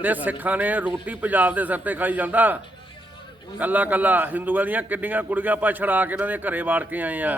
ਤੇ ਸਿੱਖਾਂ ਨੇ ਰੋਟੀ ਪੰਜਾਬ ਦੇ ਸਿਰ ਤੇ ਖਾਈ ਜਾਂਦਾ। ਕੱਲਾ ਕੱਲਾ ਹਿੰਦੂਆਂ ਦੀਆਂ ਕਿੰਨੀਆਂ ਕੁੜੀਆਂ ਆਪਾਂ ਛੜਾ ਕੇ ਇਹਨਾਂ ਦੇ ਘਰੇ ਵਾੜ ਕੇ ਆਏ ਆ।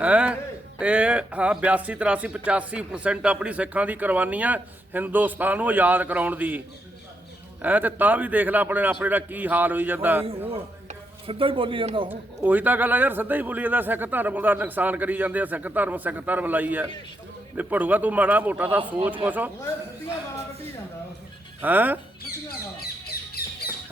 ਹੈ? ਤੇ ਹਾਂ 82 83 85% ਆਪਣੀ ਸਿੱਖਾਂ ਦੀ ਕੁਰਬਾਨੀ ਆ ਹਿੰਦੁਸਤਾਨ ਨੂੰ ਆਜ਼ਾਦ ਕਰਾਉਣ ਦੀ। ਹੈ ਤੇ ਤਾਂ ਵੀ ਦੇਖ ਲੈ ਆਪਣੇ ਆਪਣੇ ਦਾ ਕੀ ਹਾਲ ਹੋਈ ਜਾਂਦਾ। ਸਿੱਧਾ ਹੀ ਬੋਲੀ ਜਾਂਦਾ ਉਹ। ਉਹੀ ਤਾਂ ਗੱਲ ਆ ਯਾਰ ਸਿੱਧਾ ਹੀ ਬੋਲੀ ਜਾਂਦਾ ਸਿੱਖ ਧਰਮ ਦਾ ਨੁਕਸਾਨ ਕਰੀ ਜਾਂਦੇ ਆ ਸਿੱਖ ਧਰਮ ਸਿੱਖ ਧਰਮ ਲਾਈ ਆ। ਵੀ ਪੜੂਗਾ ਤੂੰ ਮਾੜਾ ਮੋਟਾ ਦਾ ਸੋਚ ਕੁਛ। ਹੈ?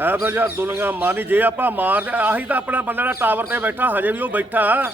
ਹੈ ਫਿਰ ਯਾਰ ਦੁਨੀਆ ਮਾਨੀ ਜੇ ਆਪਾਂ ਮਾਰਦੇ ਆਹੀ ਤਾਂ ਆਪਣਾ ਬੰਦਾ ਦਾ ਟਾਵਰ ਤੇ ਬੈਠਾ ਹਜੇ ਵੀ ਉਹ ਬੈਠਾ।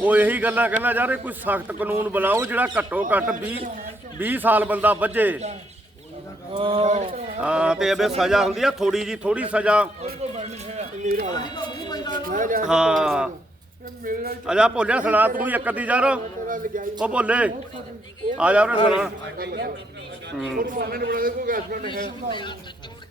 ਉਹ ਇਹੀ ਗੱਲਾਂ ਕਹਿੰਦਾ ਯਾਰ, ਇਹ ਕੋਈ ਸਖਤ ਕਾਨੂੰਨ ਬਣਾਓ ਜਿਹੜਾ ਘੱਟੋ ਘੱਟ 20 20 ਸਾਲ ਬੰਦਾ ਵੱਜੇ। ਹਾਂ, ਤੇ ਅਬੇ ਸਜ਼ਾ ਹੁੰਦੀ ਆ ਥੋੜੀ ਜੀ ਥੋੜੀ ਸਜ਼ਾ। ਹਾਂ। ਅਜਾ ਭੋਲਿਆ ਸੁਣਾ ਤੂੰ ਵੀ ਇੱਕ ਅੱਧੀ ਯਾਰ। ਉਹ ਭੋਲੇ ਆ ਜਾ ਉਹਨੇ ਸੁਣਾ।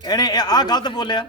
ਇਹਨੇ ਆ ਗਲਤ ਬੋਲਿਆ।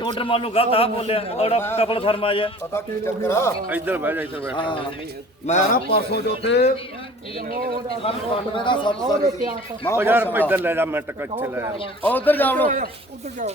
ਟੋਡਰ ਮਾਲ ਨੂੰ ਗਲਤ ਆ ਬੋਲਿਆ। ਔੜਾ ਕਪਲ ਸ਼ਰਮਾ ਜਿਹਾ ਪਤਾ ਕੀ ਚੱਕਰ ਆ? ਇੱਧਰ ਬਹਿ ਜਾ ਇੱਧਰ ਬੈਠ ਮੈਂ ਨਾ ਪਰਸੋਂ ਚੌਥੇ 98 ਦਾ 7 ਸੀ ਉਹ ਯਾਰ ਇੱਧਰ ਲੈ ਜਾ ਮਿੰਟ ਕੁ ਇੱਥੇ ਲੈ ਜਾ। ਉਧਰ ਜਾਵੜੋ ਉੱਧਰ ਜਾਓ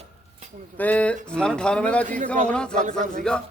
ਤੇ ਸਨ 98 ਦਾ ਚੀਜ਼ ਕਾ ਹੋਣਾ ਸਤਸੰਗ ਸੀਗਾ।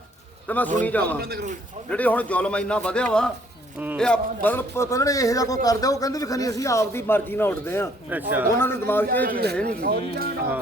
ਤੇ ਮੈਂ ਸੁਣੀ ਜਾਵਾਂ। ਜਿਹੜੀ ਹੁਣ ਜ਼ੁਲਮ ਇੰਨਾ ਵਧਿਆ ਵਾ ਇਹ ਆਪ- ਮਤਲਬ ਪਤਾ ਨਹੀਂ ਇਹੋ ਜਿਹਾ ਕੋ ਕਰਦੇ ਉਹ ਕਹਿੰਦੇ ਵੀ ਖਨੀ ਅਸੀਂ ਆਪਦੀ ਮਰਜ਼ੀ ਨਾਲ ਉੱਠਦੇ ਆ। ਉਹਨਾਂ ਦੇ ਦਿਮਾਗ 'ਚ ਇਹ ਚੀਜ਼ ਹੈ ਨਹੀਂ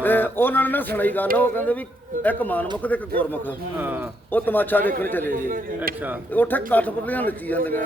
ਤੇ ਉਹਨਾਂ ਨੇ ਨਾ ਸੁਣਾਈ ਗੱਲ ਉਹ ਕਹਿੰਦੇ ਵੀ ਇੱਕ ਮਾਨਮੁਖ ਤੇ ਇੱਕ ਗੁਰਮੁਖ ਹਾਂ ਉਹ ਤਮਾਸ਼ਾ ਦੇਖਣ ਚਲੇ ਗਏ। ਅੱਛਾ। ਉੱਥੇ ਕਠਪੁਤਲੀਆਂ ਨੱਚੀ ਜਾਂਦੀਆਂ।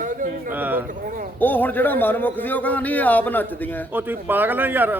ਹਾਂ। ਉਹ ਹੁਣ ਜਿਹੜਾ ਮਨਮੁਖ ਸੀ ਉਹ ਕਹਿੰਦਾ ਨਹੀਂ ਇਹ ਆਪ ਨੱਚਦੀਆਂ। ਉਹ ਤੁਸੀਂ ਪਾਗਲ ਆ ਯਾਰ।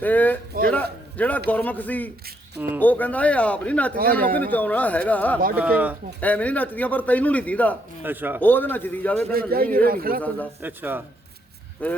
ਤੇ ਜਿਹੜਾ ਜਿਹੜਾ ਗੁਰਮੁਖ ਸੀ ਉਹ ਕਹਿੰਦਾ ਇਹ ਆਪ ਨਹੀਂ ਨੱਚਦੀਆਂ ਕਿਉਂਕਿ ਨਚਾਉਣ ਵਾਲਾ ਹੈਗਾ। ਵੱਢ ਕੇ। ਐਵੇਂ ਨਹੀਂ ਨੱਚਦੀਆਂ ਪਰ ਤੈਨੂੰ ਨਹੀਂ ਦੀਦਾ। ਅੱਛਾ। ਉਹ ਉਹਦੇ ਨੱਚਦੀ ਜਾਵੇ ਕਹਿੰਦਾ ਨਹੀਂ ਇਹ ਨਹੀਂ ਹੋ ਸਕਦਾ ਅੱਛਾ। ਤੇ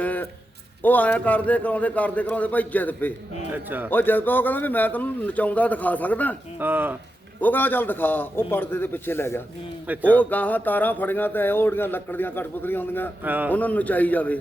ਉਹ ਆਇਆ ਕਰਦੇ ਕਰਾਉਂਦੇ ਕਰਦੇ ਕਰਾਉਂਦੇ ਭਾਈ ਜਿੱਦ ਪਏ ਅੱਛਾ। ਉਹ ਜਦ ਕੋ ਕਹਿੰਦਾ ਵੀ ਮੈਂ ਤੈਨੂੰ ਨਚਾਉਂਦਾ ਦਿਖਾ ਸਕਦਾ। ਹਾਂ। ਉਹ ਕਹਿੰਦਾ ਚੱਲ ਦਿਖਾ ਉਹ ਪਰਦੇ ਦੇ ਪਿੱਛੇ ਲੈ ਗਿਆ। ਉਹ ਗਾਹਾਂ ਤਾਰਾਂ ਫੜੀਆਂ ਤੇ ਉਹ ਜਿਹੜੀਆਂ ਲੱਕੜ ਦੀਆਂ ਕਠਪੁਤਲੀਆਂ ਹੁੰਦੀਆਂ ਉਹਨਾਂ ਨੂੰ ਨਚਾਈ ਜਾਵੇ।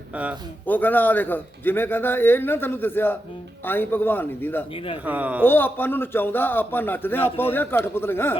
ਉਹ ਕਹਿੰਦਾ ਆ ਦੇਖ ਜਿਵੇਂ ਕਹਿੰਦਾ ਇਹ ਨੀ ਨਾ ਤੈਨੂੰ ਦੱਸਿਆ ਆਈ ਭਗਵਾਨ ਨਹੀਂ ਦਿੰਦਾ। ਉਹ ਆਪਾਂ ਨੂੰ ਨਚਾਉਂਦਾ ਆਪਾਂ ਨੱਚਦੇ ਹਾਂ, ਆਪਾਂ ਉਹਦੀਆਂ ਕਠਪੁਤਲੀਆਂ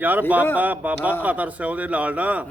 ਯਾਰ ਬਾਬਾ ਬਾਬਾ ਆਤਰ ਸਿੰਘ ਦੇ ਨਾਲ ਨਾ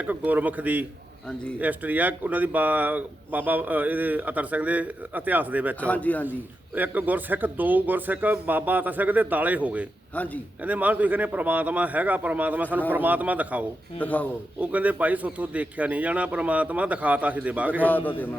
ਇੱਕ ਗੁਰਮੁਖ ਦੀ ਹਾਂਜੀ। ਹਿਸਟਰੀ ਆ ਉਹਨਾਂ ਦੀ ਬਾ- ਬਾਬਾ ਅ, ਇਹਦੇ ਅਤਰ ਸਿੰਘ ਦੇ ਇਤਿਹਾਸ ਦੇ ਵਿੱਚ। ਹਾਂਜੀ ਹਾਂਜੀ। ਇੱਕ ਗੁਰਸਿੱਖ ਦੋ ਗੁਰਸਿੱਖ ਬਾਬਾ ਅਤਰ ਸਿੰਘ ਦੇ ਦਾਲੇ ਹੋ ਗਏ। ਹਾਂਜੀ। ਕਹਿੰਦੇ ਮਾਂ ਤੁਸੀਂ ਕਹਿੰਦੇ ਪ੍ਰਮਾਤਮਾ ਹੈਗਾ ਪ੍ਰਮਾਤਮਾ ਸਾਨੂੰ ਪ੍ਰਮਾਤਮਾ ਦਿਖਾਓ। ਦਿਖਾਓ। ਉਹ ਕਹਿੰਦੇ ਭਾਈ ਸੋਥੋਂ ਦੇਖਿਆ ਨਹੀਂ ਜਾਣਾ ਪ੍ਰਮਾਤਮਾ ਦਿਖਾਤਾ ਸੀ ਦੇਵਾਂਗੇ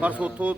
ਪਰ ਸੋਥੋਂ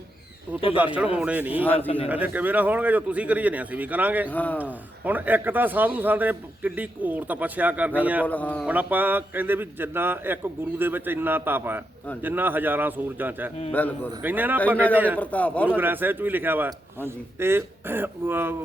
ਸੋਥੋਂ ਦਰਸ਼ਨ ਹੋਣੇ ਨਹੀਂ। ਕਹਿੰਦੇ ਕਿਵੇਂ ਨਾ ਹੋਣਗੇ ਜੋ ਤੁਸੀਂ ਕਰੀ ਜਨੇ ਅਸੀਂ ਵੀ ਕਰਾਂਗੇ। ਹਾਂ। ਹੁਣ ਇੱਕ ਤਾਂ ਸਾਧੂ ਸੰਤ ਨੇ ਕਿੱਡੀ ਘੋਰ ਤਪੱਸਿਆ ਕਰਨੀ ਆ। ਹੁਣ ਆਪਾਂ ਕਹਿੰਦੇ ਵੀ ਜਿੰਨਾ ਇੱਕ ਗੁਰੂ ਦੇ ਵਿੱਚ ਇੰਨਾ ਤਪ ਹੈ ਜਿੰਨਾ ਹਜ਼ਾਰਾਂ ਸੂਰਜਾਂ ਚ ਹੈ। ਬਿਲਕੁਲ। ਕਹਿੰਦੇ ਨਾ ਆਪਾਂ ਕਹਿੰਦੇ ਗੁਰੂ ਗ੍ਰੰਥ ਸਾਹਿਬ ਚ ਵੀ ਲਿਖਿਆ ਵਾ। ਹਾਂਜੀ। ਤੇ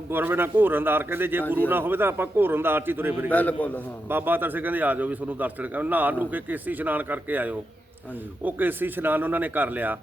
ਗੁਰਵੇ ਨਾਲ ਘੋਰ ਅੰਦਾਰ ਕਹਿੰਦੇ ਜੇ ਗੁਰੂ ਨਾ ਹੋਵੇ ਤਾਂ ਆਪਾਂ ਘੋਰ ਅੰਦਾਰ ਚ ਹੀ ਤੁਰੇ ਫਿਰੀਏ। ਬਿਲਕੁਲ ਹਾਂ। ਬਾਬਾ ਤਰਸੇ ਕਹਿੰਦੇ ਆ ਜਾਓ ਵੀ ਤੁਹਾਨੂੰ ਦਰਸ਼ਨ ਕਰ ਨਹਾ ਨੂੰ ਕੇ ਕੇਸੀ ਇਸ਼ਨਾਨ ਕਰਕੇ ਆਇਓ। ਹਾਂਜੀ। ਉਹ ਕੇਸੀ ਇਸ਼ਨਾਨ ਉਹਨਾਂ ਨੇ ਕਰ ਲਿਆ।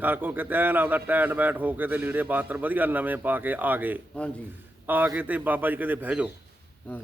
ਕਰ ਕੋ ਕੇ ਐਨ ਆਪਦਾ ਟੈਂਡ ਬੈਠ ਹੋ ਕੇ ਤੇ ਲੀੜੇ ਬਾਤਰ ਵਧੀਆ ਨਵੇਂ ਪਾ ਕੇ ਆ ਗਏ। ਹਾਂਜੀ। ਆ ਕੇ ਤੇ ਬਾਬਾ ਜੀ ਕਹਿੰਦੇ ਬਹਿ ਜਾਓ। ਹਾਂ।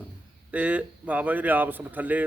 ਤੇ ਬਾਬਾ ਜੀ ਦੇ ਆਪ ਸਭ ਥੱਲੇ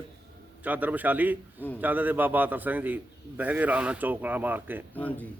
ਚਾਦਰ ਵਿਛਾਲੀ। ਚਾਦਰ ਦੇ ਬਾਬਾ ਅਤਰ ਸਿੰਘ ਜੀ ਬਹਿ ਗਏ ਆਰਾਮ ਨਾਲ ਚੌਕਣਾ ਮਾਰ ਕੇ। ਹਾਂਜੀ।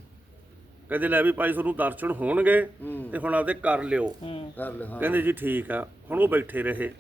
ਕਹਿੰਦੇ ਲੈ ਵੀ ਭਾਈ ਤੁਹਾਨੂੰ ਦਰਸ਼ਨ ਹੋਣਗੇ ਤੇ ਹੁਣ ਆਪਦੇ ਕਰ ਲਿਓ। ਕਰ ਲੈ ਹਾਂ। ਕਹਿੰਦੇ ਜੀ ਠੀਕ ਆ ਹੁਣ ਉਹ ਬੈਠੇ ਰਹੇ।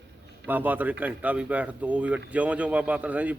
ਬਾਬਾ ਅਤਰ ਘੰਟਾ ਵੀ ਬੈਠ ਦੋ ਵੀ ਜਿਉਂ ਜਿਉਂ ਬਾਬਾ ਅਤਰ ਸਿੰਘ ਜੀ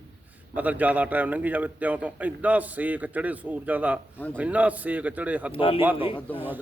ਮਤਲਬ ਜ਼ਿਆਦਾ ਟਾਈਮ ਲੰਘੀ ਜਾਵੇ ਤਿਉਂ ਤੋਂ ਇੰਨਾ ਸੇਕ ਚੜੇ ਸੂਰਜਾਂ ਦਾ ਇੰਨਾ ਸੇਕ ਚੜੇ ਹੱਦੋਂ ਵੱਧ।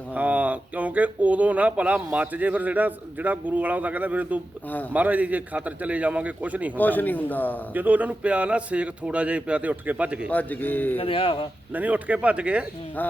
ਹਾਂ। ਕਿਉਂਕਿ ਉਦੋਂ ਨਾ ਭਲਾ ਮੱਚ ਜੇ ਫਿਰ ਜਿਹੜਾ ਜਿਹੜਾ ਗੁਰੂ ਵਾਲਾ ਹੁੰਦਾ ਕਹਿੰਦਾ ਫਿਰ ਤੂੰ ਮਹਾਰਾਜ ਦੀ ਜੇ ਖਾਤਰ ਚਲੇ ਜਾਵਾਂਗੇ ਕੁਝ ਨਹੀਂ ਹੁੰਦਾ। ਕੁਝ ਨਹੀਂ ਹੁੰਦਾ। ਜਦੋਂ ਉਹਨਾਂ ਨੂੰ ਪਿਆ ਨਾ ਸੇਕ ਥੋੜਾ ਜਿਹਾ ਪਿਆ ਤੇ ਉੱਠ ਕੇ ਭੱਜ ਗਏ। ਭੱਜ ਗਏ। ਕਹਿੰਦੇ ਆ ਨਹੀਂ ਉੱਠ ਕੇ ਭੱਜ ਗਏ।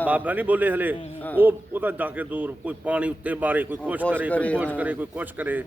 ਬਾਬਾ ਨਹੀਂ ਬੋਲੇ ਹਲੇ। ਉਹ ਉਹਦਾ ਜਾ ਕੇ ਦੂਰ ਕੋਈ ਪਾਣੀ ਉੱਤੇ ਮਾਰੇ ਕੋਈ ਕੁਛ ਕਰੇ ਕੋਈ ਕੁਛ ਕਰੇ ਕੋਈ ਕੁਛ ਕਰੇ।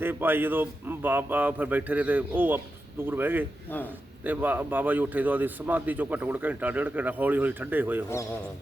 ਤੇ ਭਾਈ ਜਦੋਂ ਬਾਬਾ ਫਿਰ ਬੈਠੇ ਰਹੇ ਤੇ ਉਹ ਦੂਰ ਬਹਿ ਗਏ। ਹਾਂ। ਤੇ ਬਾ- ਬਾਬਾ ਜੀ ਉੱਠੇ ਤੋਂ ਆਦੀ ਸਮਾਧੀ ਚੋਂ ਘੱਟੋ ਘੱਟ ਘੰਟਾ ਡੇਢ ਘੰਟਾ ਹੌਲੀ ਹੌਲੀ ਠੰਡੇ ਹੋਏ ਉਹ।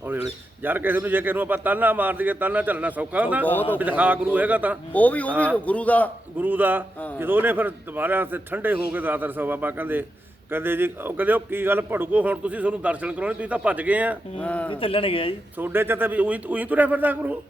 ਹੌਲੀ ਹੌਲੀ। ਯਾਰ ਕਿਸੇ ਨੂੰ ਜੇ ਕਿਸੇ ਨੂੰ ਆਪਾਂ ਤਾਨਾ ਮਾਰ ਦਈਏ ਤਾਨਾ ਚੱਲਣਾ ਸੌਖਾ ਹੁੰਦਾ। ਵੀ ਦਿਖਾ ਗੁਰੂ ਹੈਗਾ ਤਾਂ। ਉਹ ਵੀ ਉਹ ਵੀ ਗੁਰੂ ਦਾ। ਗੁਰੂ ਦਾ। ਜਦੋਂ ਉਹਨੇ ਫਿਰ ਦੁਬਾਰਾ ਤੇ ਠੰਡੇ ਹੋ ਕੇ ਦਾਤਰ ਸਾਹਿਬ ਬਾਬਾ ਕਹਿੰਦੇ ਕਹਿੰਦੇ ਜੀ ਉਹ ਕਹਿੰਦੇ ਉਹ ਕੀ ਗੱਲ ਭੜੂਗੋ ਹੁਣ ਤੁਸੀਂ ਤੁਹਾਨੂੰ ਦਰਸ਼ਨ ਕਰਾਉਣੇ ਤੁਸੀਂ ਤਾਂ ਭੱਜ ਗਏ ਆ। ਵੀ ਚੱਲਣ ਗਿਆ ਜੀ। ਤੁਹਾਡੇ ਚ ਤਾਂ ਵੀ ਉਹੀ ਉਹੀ ਤੁਰਿਆ ਫਿਰਦਾ ਗੁਰੂ।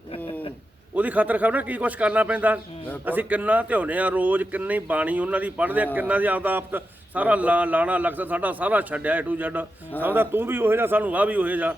ਉਹਦੀ ਖਾਤਰ ਖਬਰ ਕੀ ਕੁਛ ਕਰਨਾ ਪੈਂਦਾ। ਅਸੀਂ ਕਿੰਨਾ ਧਿਆਉਨੇ ਆ ਰੋਜ਼ ਕਿੰਨੀ ਬਾਣੀ ਉਹਨਾਂ ਦੀ ਪੜ੍ਹਦੇ ਆ ਕਿੰਨਾ ਦੀ ਆਪਦਾ ਆਪ ਸਾਰਾ ਲਾ ਲਾਣਾ ਲਕਸ ਸਾਡਾ ਸਾਰਾ ਛੱਡਿਆ ਏ ਟੂ ਜ਼ੈਡ ਸਾਡਾ ਤੂੰ ਵੀ ਉਹੇ ਜਾ ਸਾਨੂੰ ਆ ਵੀ ਉਹੇ ਜਾ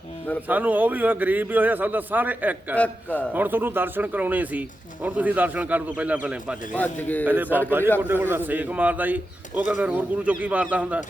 ਸਾਨੂੰ ਉਹ ਵੀ ਹੋਇਆ ਗਰੀਬ ਵੀ ਹੋਇਆ ਸਾਡਾ ਸਾਰੇ ਇੱਕ ਹੈ। ਹੁਣ ਤੁਹਾਨੂੰ ਦਰਸ਼ਨ ਕਰਾਉਣੇ ਸੀ। ਹੁਣ ਤੁਸੀਂ ਦਰਸ਼ਨ ਕਰਨ ਤੋਂ ਪਹਿਲਾਂ ਪਹਿਲਾਂ ਭੱਜ ਗਏ। ਕਹਿੰਦੇ ਬਾਬਾ ਜੀ ਕੋਡੇ ਕੋਲ ਦਾ ਸੇਕ ਮਾਰਦਾ ਜੀ ਉਹ ਕਹਿੰਦਾ ਹੋਰ ਗੁਰੂ ਚੌਕੀ ਮਾਰਦਾ ਹੁੰਦਾ।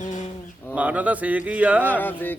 ਮਾਰਨਾ ਤਾਂ ਸੇਕ ਹੀ ਆ।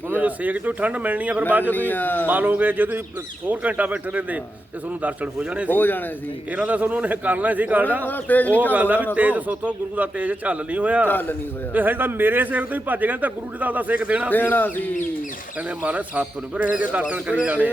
ਉਹਨੂੰ ਜੋ ਸੇਕ ਚੋਂ ਠੰਡ ਮਿਲਣੀ ਆ ਫਿਰ ਬਾਅਦ ਚ ਤੁਸੀਂ ਮਾਲੋਗੇ ਜੇ ਤੁਸੀਂ ਹੋਰ ਘੰਟਾ ਬੈਠੇ ਰਹਿੰਦੇ ਤੇ ਤੁਹਾਨੂੰ ਦਰਸ਼ਨ ਹੋ ਜਾਣੇ ਸੀ। ਹੋ ਜਾਣੇ ਸੀ। ਇਹਨਾਂ ਦਾ ਤੁਹਾਨੂੰ ਉਹਨੇ ਕਰਨਾ ਸੀ ਕਰਨਾ। ਉਹ ਗੱਲ ਆ ਵੀ ਤੇਜ ਸੋਤੋਂ ਗੁਰੂ ਦਾ ਤੇਜ ਚੱਲ ਨਹੀਂ ਹੋਇਆ। ਚੱਲ ਨਹੀਂ ਹੋਇਆ। ਤੇ ਹਜੇ ਤਾਂ ਮੇਰੇ ਸੇਕ ਤੋਂ ਹੀ ਭੱਜ ਗਏ ਤਾਂ ਗੁਰੂ ਜੀ ਦਾ ਉਹਦਾ ਸੇਕ ਦੇਣਾ ਸੀ। ਦੇਣਾ ਸੀ। ਕਹਿੰਦੇ ਮਹਾਰਾਜ ਸਾਥੋਂ ਨਹੀਂ ਪਰ ਇਹ ਜੇ ਦਰਸ਼ਨ ਕਰੀ ਜਾਣੇ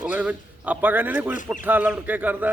ਉਹ ਕਹਿੰਦੇ ਆਪਾਂ ਕਹਿੰਦੇ ਨੇ ਕੋਈ ਪੁੱਠਾ ਲੜ ਕੇ ਕਰਦਾ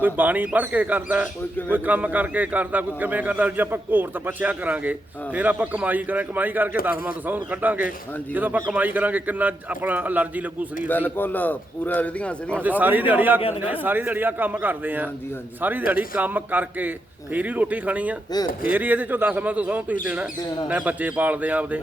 ਕੋਈ ਬਾਣੀ ਪੜ੍ਹ ਕੇ ਕਰਦਾ ਕੋਈ ਕੰਮ ਕਰਕੇ ਕਰਦਾ ਕੋਈ ਕਿਵੇਂ ਕਰਦਾ ਜੇ ਆਪਾਂ ਘੋਰ ਤਪੱਸਿਆ ਕਰਾਂਗੇ ਫਿਰ ਆਪਾਂ ਕਮਾਈ ਕਰਾਂ ਕਮਾਈ ਕਰਕੇ ਦਸਵਾਂ ਦਸੌਂ ਕੱਢਾਂਗੇ। ਜਦੋਂ ਆਪਾਂ ਕਮਾਈ ਕਰਾਂਗੇ ਕਿੰਨਾ ਆਪਣਾ ਅਲਰਜੀ ਲੱਗੂ ਸਰੀਰ ਦੀ। ਬਿਲਕੁਲ ਪੂਰਾ ਰਦੀਆਂ ਸਿਰੀਆਂ ਤੇ ਸਾਰੀ ਦਿਹਾੜੀ ਆ ਸਾਰੀ ਦਿਹਾੜੀ ਆ ਕੰਮ ਕਰਦੇ ਆ। ਸਾਰੀ ਦਿਹਾੜੀ ਕੰਮ ਕਰਕੇ ਫੇਰ ਹੀ ਰੋਟੀ ਖਾਣੀ ਆ। ਫੇਰ। ਹੀ ਇਹਦੇ ਚੋਂ 10 ਮਲ ਤੋਂ ਸੌ ਤੁਸੀਂ ਦੇਣਾ। ਲੈ ਬੱਚੇ ਪਾਲਦੇ ਆ ਆਪਦੇ।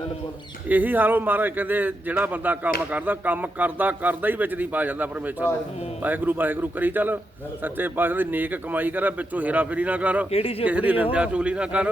ਇਹੀ ਹਾਲ ਉਹ ਮਹਾਰਾਜ ਕਹਿੰਦੇ ਜਿਹੜਾ ਬੰਦਾ ਕੰਮ ਕਰਦਾ ਕੰਮ ਕਰਦਾ ਕਰਦਾ ਹੀ ਵਿੱਚ ਦੀ ਪਾ ਜਾਂਦਾ ਪਰਮੇਸ਼ਰ ਦੇ ਵਾਹਿਗੁਰੂ ਵਾਹਿਗੁਰੂ ਕਰੀ ਚੱਲ। ਸੱਚੇ ਪਾਤਸ਼ਾਹ ਦੀ ਨੇਕ ਕਮਾਈ ਕਰ ਵਿੱਚੋਂ ਹੇਰਾ ਫੇਰੀ ਨਾ ਕਰ ਕਿਸੇ ਦੀ ਨਿੰਦਿਆ ਚੁਗਲੀ ਨਾ ਕਰ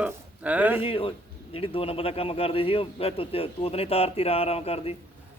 ਹੈਂ? ਜਿਹੜੀ ਜੀ ਉਹ ਜਿਹੜੀ ਦੋ ਨੰਬਰ ਦਾ ਕੰਮ ਕਰਦੀ ਸੀ ਉਹ ਤੂੰ ਤੂੰ ਤਾਂ ਨਹੀਂ ਤਾਰਤੀ ਰਾਂ ਆਰਾਮ ਕਰਦੀ।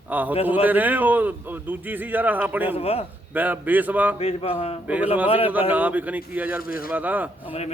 ਆਹੋ ਤੂੰ ਤੇ ਨੇ ਉਹ ਦੂਜੀ ਸੀ ਯਾਰ ਆਪਣੇ ਬੇਸਵਾ। ਬੇਜਬਾ ਹਾਂ। ਬੇਸਵਾ ਸੀ ਉਹਦਾ ਨਾਮ ਵੀ ਖਣੀ ਕੀ ਆ ਯਾਰ ਬੇਸਵਾ ਦਾ।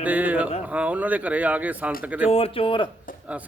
ਤੇ ਹਾਂ ਉਹਨਾਂ ਦੇ ਘਰੇ ਆ ਕੇ ਸੰਤ ਕਿਤੇ ਚੋਰ ਚੋਰ।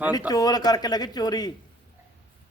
ਨਹੀਂ ਚੋਰ ਕਰਕੇ ਲੱਗੇ ਚੋਰੀ।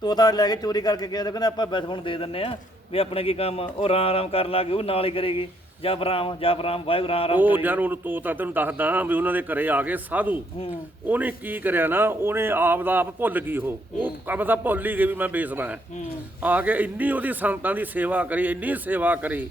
ਤੋਤਾ ਲੈ ਕੇ ਚੋਰੀ ਕਰਕੇ ਗਿਆ ਤੇ ਕਹਿੰਦਾ ਆਪਾਂ ਬਸ ਹੁਣ ਦੇ ਦਿੰਨੇ ਆ। ਵੀ ਆਪਣਾ ਕੀ ਕੰਮ ਉਹ ਆਰਾਮ ਆਰਾਮ ਕਰਨ ਲੱਗ ਲੱਗੇ ਉਹ ਨਾਲ ਹੀ ਕਰੇਗੀ। ਜਪ ਰਾਮ ਜਪ ਰਾਮ ਵਾਹਿਗੁਰੂ ਰਾਂ ਆਰਾਮ ਉਹ ਯਾਰ ਉਹਨੂੰ ਤੋਤਾ ਤੈਨੂੰ ਦੱਸਦਾ ਵੀ ਉਹਨਾਂ ਦੇ ਘਰੇ ਆ ਕੇ ਸਾਧੂ। ਹੂੰ। ਉਹਨੇ ਕੀ ਕਰਿਆ ਨਾ ਉਹਨੇ ਆਪ ਦਾ ਆਪ ਭੁੱਲ ਗਈ ਉਹ। ਉਹ ਕੰਮ ਤਾਂ ਭੁੱਲ ਹੀ ਗਈ ਵੀ ਮੈਂ ਬੇਸਵਾ ਹਾਂ। ਹੂੰ। ਆ ਕੇ ਇੰਨੀ ਉਹਦੀ ਸੰਤਾਂ ਦੀ ਸੇਵਾ ਕਰੀ ਇੰਨੀ ਸੇਵਾ ਕਰੀ।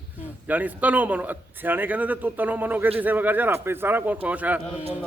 ਜਾਨੀ ਤਨੋ ਮਨੋ ਸਿਆਣੇ ਕਹਿੰਦੇ ਤੇ ਤੂੰ ਤਨੋ ਮਨੋ ਕੇ ਦੀ ਸੇਵਾ ਕਰ ਯਾਰ ਆਪੇ ਸਾਰਾ ਕੁਝ ਖੁਸ਼ ਹੈ।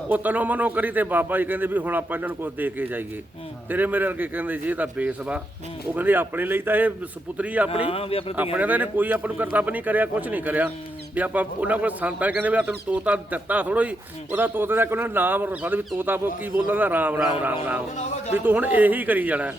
ਉਹ ਤਨੋ ਮਨੋ ਕਰੀ ਤੇ ਬਾਬਾ ਜੀ ਕਹਿੰਦੇ ਵੀ ਹੁਣ ਆਪਾਂ ਇਹਨਾਂ ਨੂੰ ਕੁਝ ਦੇ ਕੇ ਜਾਈਏ। ਤੇਰੇ ਮੇਰੇ ਵਰਗੇ ਕਹਿੰਦੇ ਜੀ ਇਹ ਤਾਂ ਬੇਸਵਾ। ਉਹ ਕਹਿੰਦੇ ਆਪਣੇ ਲਈ ਤਾਂ ਇਹ ਸੁਪੁੱਤਰੀ ਆ ਆਪਣੀ। ਹਾਂ ਵੀ ਆਪਣੇ ਆਪਣੇ ਤਾਂ ਇਹਨੇ ਕੋਈ ਆਪਾਂ ਨੂੰ ਕਰਤੱਵ ਨਹੀਂ ਕਰਿਆ ਕੁਝ ਨਹੀਂ ਕਰਿਆ। ਵੀ ਆਪਾਂ ਉਹਨਾਂ ਕੋਲ ਸੰਤਾਂ ਕਹਿੰਦੇ ਵੀ ਆ ਤੈਨੂੰ ਤੋਤਾ ਦਿੱਤਾ ਥੋੜੋ ਹੀ ਉਹਦਾ ਤੋਤੇ ਦਾ ਕੋਈ ਨਾਮ ਰਫਾ ਵੀ ਤੋਤਾ ਬੋ ਕੀ ਬੋਲਦਾ ਰਾਮ ਰਾਮ ਰਾਮ ਰਾਮ। ਵੀ ਤੂੰ ਹੁਣ ਇਹੀ ਕਰੀ ਜਾਣਾ।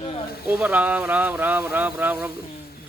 ਉਹ ਵਾ ਰਾਮ ਰਾਮ ਰਾਮ ਰਾਮ ਰਾਮ ਰਾਮ।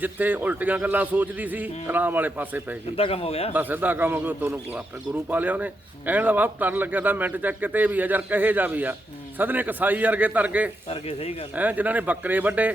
ਜਿੱਥੇ ਉਲਟੀਆਂ ਗੱਲਾਂ ਸੋਚਦੀ ਸੀ ਰਾਮ ਵਾਲੇ ਪਾਸੇ ਪੈ ਗਈ। ਸਿੱਧਾ ਕੰਮ ਹੋ ਗਿਆ। ਬਸ ਸਿੱਧਾ ਕੰਮ ਹੋ ਗਿਆ ਤੁਹਾਨੂੰ ਆਪੇ ਗੁਰੂ ਪਾ ਲਿਆ ਉਹਨੇ। ਕਹਿਣ ਦਾ ਬਾਪ ਤਰ ਲੱਗਿਆ ਤਾਂ ਮਿੰਟ ਚ ਕਿਤੇ ਵੀ ਆ ਯਾਰ ਕਹੇ ਜਾ ਵੀ ਆ। ਸਦਨੇ ਕਸਾਈ ਵਰਗੇ ਤਰ ਗਏ। ਕਰ ਗਏ ਸਹੀ ਗੱਲ। ਹੈ ਜਿਨ੍ਹਾਂ ਨੇ ਬੱਕਰੇ ਵੱਡੇ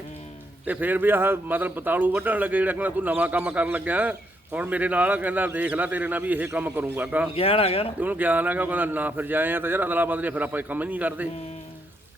ਤੇ ਫਿਰ ਵੀ ਆਹ ਮਤਲਬ ਬਤਾਲੂ ਵੱਢਣ ਲੱਗੇ ਜਿਹੜਾ ਕਹਿੰਦਾ ਤੂੰ ਨਵਾਂ ਕੰਮ ਕਰਨ ਲੱਗਿਆ। ਹੁਣ ਮੇਰੇ ਨਾਲ ਕਹਿੰਦਾ ਦੇਖ ਲੈ ਤੇਰੇ ਨਾਲ ਵੀ ਇਹ ਕੰਮ ਕਰੂੰਗਾ ਕਾ ਗਿਆਨ ਆ ਗਿਆ ਨਾ। ਉਹਨੂੰ ਗਿਆਨ ਆ ਗਿਆ ਕਹਿੰਦਾ ਨਾ ਫਿਰ ਜਾਏ ਆ ਤਾਂ ਯਾਰ ਅਦਲਾ ਬਦਲੇ ਫਿਰ ਆਪਾਂ ਇਹ ਕੰਮ ਨਹੀਂ ਕਰਦੇ।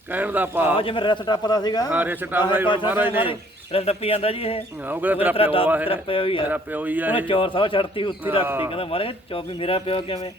ਕਹਿਣ ਦਾ ਭਾ ਆ ਜਿਵੇਂ ਰਸ ਟੱਪਦਾ ਸੀਗਾ। ਹਾਂ ਰਿਸ਼ ਟਾਵਾ ਮਹਾਰਾਜ ਨੇ ਰਸ ਟੱਪੀ ਜਾਂਦਾ ਜੀ ਇਹ। ਹਾਂ, ਉਹ ਕਹਿੰਦਾ ਤੇਰਾ ਪਿਓ ਆ ਤੇਰਾ ਇਹ ਪਿਓ ਹੀ ਆ। ਤੇਰਾ ਪਿਓ ਹੀ ਆ ਉਹਨੇ ਚੌਰ ਸਾਹਿਬ ਛੱਡਤੀ ਉੱਥੇ ਹੀ ਰੱਖਤੀ। ਕਹਿੰਦਾ ਮਾਰੇ ਚੌਬੀ ਮੇਰਾ ਪਿਓ ਕਿਵੇਂ?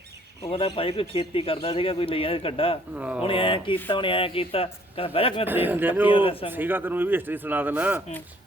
ਉਹ ਕਹਿੰਦਾ ਭਾਈ ਕੋਈ ਖੇਤੀ ਕਰਦਾ ਸੀਗਾ ਕੋਈ ਲਈ ਜਾਂਦਾ ਕੱਢਾ ਉਹਨੇ ਐ ਕੀਤਾ ਉਹਨੇ ਐ ਕੀਤਾ। ਕਹਿੰਦਾ ਬਹਿ ਜਾ ਕਿਵੇਂ ਦੇਖ ਸੀਗਾ ਤੈਨੂੰ ਇਹ ਵੀ ਹਿਸਟਰੀ ਸੁਣਾ ਦੇਣਾ।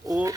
ਉਹ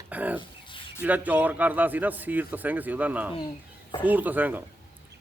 ਜਿਹੜਾ ਚੌਰ ਕਰਦਾ ਸੀ ਨਾ ਸੀਰਤ ਸਿੰਘ ਸੀ ਉਹਦਾ ਨਾਮ। ਸੂਰਤ ਸਿੰਘ।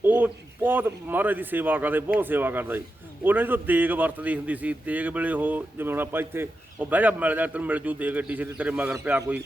ਉਹ ਬਹੁਤ ਮਹਾਰਾਜ ਦੀ ਸੇਵਾ ਕਰਦੇ ਬਹੁਤ ਸੇਵਾ ਕਰਦਾ ਸੀ। ਉਹਨਾਂ ਦੀ ਤਾਂ ਦੇਗ ਵਰਤਦੀ ਹੁੰਦੀ ਸੀ ਦੇਗ ਵੇਲੇ ਉਹ ਜਿਵੇਂ ਹੁਣ ਆਪਾਂ ਇੱਥੇ ਉਹ ਬਹਿ ਜਾ ਮਿਲ ਜਾ ਤੈਨੂੰ ਮਿਲ ਜੂ ਦੇਗ ਏਡੀ ਛੇਤੀ ਤੇਰੇ ਮਗਰ ਪਿਆ ਕੋਈ।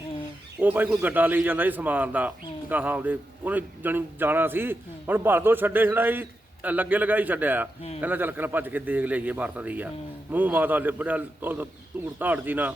ਉਹ ਭਾਈ ਕੋਈ ਗੱਡਾ ਲਈ ਜਾਂਦਾ ਸੀ ਸਮਾਨ ਦਾ ਗਾਹਾਂ ਉਹਦੇ ਉਹਨੇ ਜਣੀ ਜਾਣਾ ਸੀ। ਹੁਣ ਭਰ ਦੋ ਛੱਡੇ ਛੜਾਈ ਲੱਗੇ ਲਗਾਈ ਛੱਡਿਆ। ਕਹਿੰਦਾ ਚੱਲ ਕਰ ਭੱਜ ਕੇ ਦੇਖ ਲਈਏ ਵਰਤਦੀ ਆ। ਮੂੰਹ ਮਾਤਾ ਲਿਬੜਿਆ ਧੂੜ ਧਾੜ ਜੀ ਨਾ।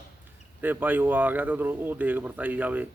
ਤੇ ਭਾਈ ਉਹ ਆ ਗਿਆ ਤੇ ਉਧਰ ਉਹ ਦੇਗ ਵਰਤਾਈ ਜਾਵੇ।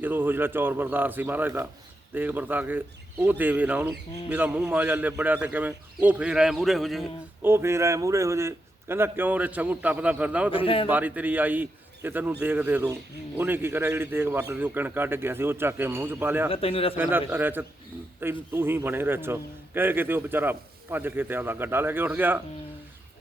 ਜਦੋਂ ਉਹ ਜਿਹੜਾ ਚੌਰ ਬਰਦਾਰ ਸੀ ਮਹਾਰਾਜ ਦਾ ਦੇਗ ਵਰਤਾ ਕੇ ਉਹ ਦੇਵੇ ਨਾ ਉਹਨੂੰ ਮੇਰਾ ਮੂੰਹ ਮਾਜਾ ਲਿਬੜਿਆ ਤੇ ਕਿਵੇਂ ਉਹ ਫੇਰ ਆਏ ਮੂਰੇ ਹੋ ਜੇ ਉਹ ਫੇਰ ਆਏ ਮੂਰੇ ਹੋ ਜੇ। ਕਹਿੰਦਾ ਕਿਉਂ ਰੇ ਛੰਗੂ ਟੱਪਦਾ ਫਿਰਦਾ ਉਹ ਤੈਨੂੰ ਬਾਰੀ ਤੇਰੀ ਆਈ ਤੇ ਤੈਨੂੰ ਦੇਗ ਦੇ ਦੂੰ। ਉਹਨੇ ਕੀ ਕਰਿਆ ਜਿਹੜੀ ਦੇਗ ਵਰਤਦੀ ਉਹ ਕਣ ਕੱਢ ਗਿਆ ਸੀ ਉਹ ਚੱਕ ਕੇ ਮੂੰਹ 'ਚ ਪਾ ਲਿਆ। ਕਹਿੰਦਾ ਰਿਚ ਤੈਨੂੰ ਤੂੰ ਹੀ ਬਣੇ ਰਿਚ ਕਹਿ ਕੇ ਤੇ ਉਹ ਵਿਚਾਰਾ ਭੱਜ ਕੇ ਤੇ ਆਪਦਾ ਗੱਡਾ ਲੈ ਕੇ ਉੱਠ ਗਿਆ।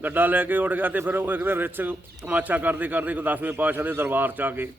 ਗੱਡਾ ਲੈ ਕੇ ਉੱਠ ਗਿਆ ਤੇ ਫਿਰ ਉਹ ਇੱਕ ਦਿਨ ਰਿਚ ਤਮਾਸ਼ਾ ਕਰਦੇ ਕਰਦੇ ਕੋ 10ਵੇਂ ਪਾਤਸ਼ਾਹ ਦੇ ਦਰਬਾਰ ਚ ਆ ਗਏ।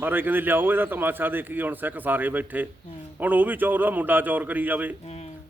ਮਹਾਰਾਜ ਕਹਿੰਦੇ ਲਿਆਓ ਇਹਦਾ ਤਮਾਸ਼ਾ ਦੇਖੀ ਹੁਣ ਸਿੱਖ ਸਾਰੇ ਬੈਠੇ। ਹੁਣ ਉਹ ਵੀ ਚੌਰ ਦਾ ਮੁੰਡਾ ਚੌਰ ਕਰੀ ਜਾਵੇ।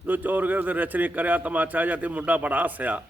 ਜੋ ਚੌਰ ਗਿਆ ਤੇ ਰਿਚ ਨੇ ਕਰਿਆ ਤਮਾਸ਼ਾ ਜਾਂ ਤੇ ਮੁੰਡਾ ਬੜਾ ਹੱਸਿਆ।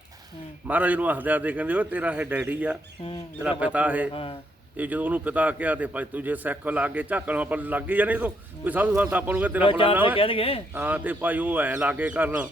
ਮਹਾਰਾਜ ਨੂੰ ਹੱਸਦਿਆ ਦੇ ਕਹਿੰਦੇ ਉਹ ਤੇਰਾ ਇਹ ਡੈਡੀ ਆ ਤੇਰਾ ਪਿਤਾ ਹੈ। ਤੇ ਜਦੋਂ ਉਹਨੂੰ ਪਿਤਾ ਕਿਹਾ ਤੇ ਭਾਈ ਤੂੰ ਜੇ ਸਿੱਖ ਲਾ ਕੇ ਝਾਕਣ ਆਪਾਂ ਲੱਗ ਹੀ ਜਾਣੇ ਤੋ। ਕੋਈ ਸਾਧੂ ਸੰਤ ਆਪਾਂ ਨੂੰ ਤੇਰਾ ਫਲਾਣਾ ਹਾਂ ਤੇ ਭਾਈ ਉਹ ਐ ਲਾਗੇ ਕਰਨ।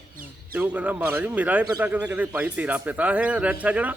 ਤੇ ਉਹ ਕਹਿੰਦਾ ਮਹਾਰਾਜ ਮੇਰਾ ਇਹ ਪਿਤਾ ਕਿਵੇਂ ਕਹਿੰਦੇ ਭਾਈ ਤੇਰਾ ਪਿਤਾ ਹੈ ਰਿਛ ਜਿਹੜਾ।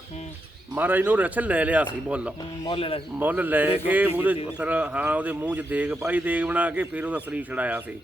ਮਹਾਰਾਜ ਨੂੰ ਰਿਛ ਲੈ ਲਿਆ ਸੀ ਮੁੱਲ। ਮੋਲ ਲੈ ਲੈ ਸੀ। ਮੁੱਲ ਲੈ ਕੇ ਉਹਦੇ ਫਿਰ ਹਾਂ ਉਹਦੇ ਮੂੰਹ 'ਚ ਦੇਗ ਪਾਈ ਦੇਗ ਬਣਾ ਕੇ ਫਿਰ ਉਹਦਾ ਸਰੀਰ ਛੜਾਇਆ ਸੀ।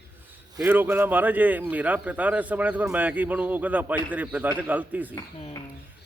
ਫਿਰ ਉਹ ਕਹਿੰਦਾ ਮਹਾਰਾਜ ਜੇ ਮੇਰਾ ਪਿਤਾ ਰਿਛ ਬਣੇ ਤਾਂ ਫਿਰ ਮੈਂ ਕੀ ਬਣੂ? ਉਹ ਕਹਿੰਦਾ ਭਾਈ ਤੇਰੇ ਪਿਤਾ 'ਚ ਗਲਤੀ ਸੀ।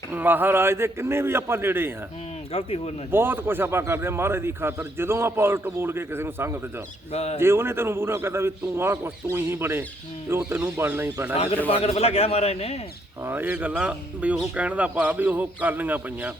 ਮਹਾਰਾਜ ਦੇ ਕਿੰਨੇ ਵੀ ਆਪਾਂ ਨੇੜੇ ਆ। ਗਲਤੀ ਹੋਰ ਨਾ ਬਹੁਤ ਕੁਝ ਆਪਾਂ ਕਰਦੇ ਆ ਮਹਾਰਾਜ ਦੀ ਖਾਤਰ ਜਦੋਂ ਆਪਾਂ ਉਲਟ ਬੋਲ ਕੇ ਕਿਸੇ ਨੂੰ ਸੰਗਤ 'ਚ ਜੇ ਉਹਨੇ ਤੈਨੂੰ ਮੂਹਰੋਂ ਕਹਤਾ ਵੀ ਤੂੰ ਆਹ ਕੁਛ ਤੂੰ ਹੀ ਬਣੇ ਤੇ ਉਹ ਤੈਨੂੰ ਬਣਨਾ ਹੀ ਪੈਣਾ ਪਾਗੜ ਪਾਗੜ ਪਹਿਲਾਂ ਗਿਆ ਮਹਾਰਾਜ ਨੇ। ਹਾਂ ਇਹ ਗੱਲਾਂ ਵੀ ਉਹ ਕਹਿਣ ਦਾ ਭਾਵ ਵੀ ਉਹ ਕਰਨੀਆਂ ਪਈਆਂ।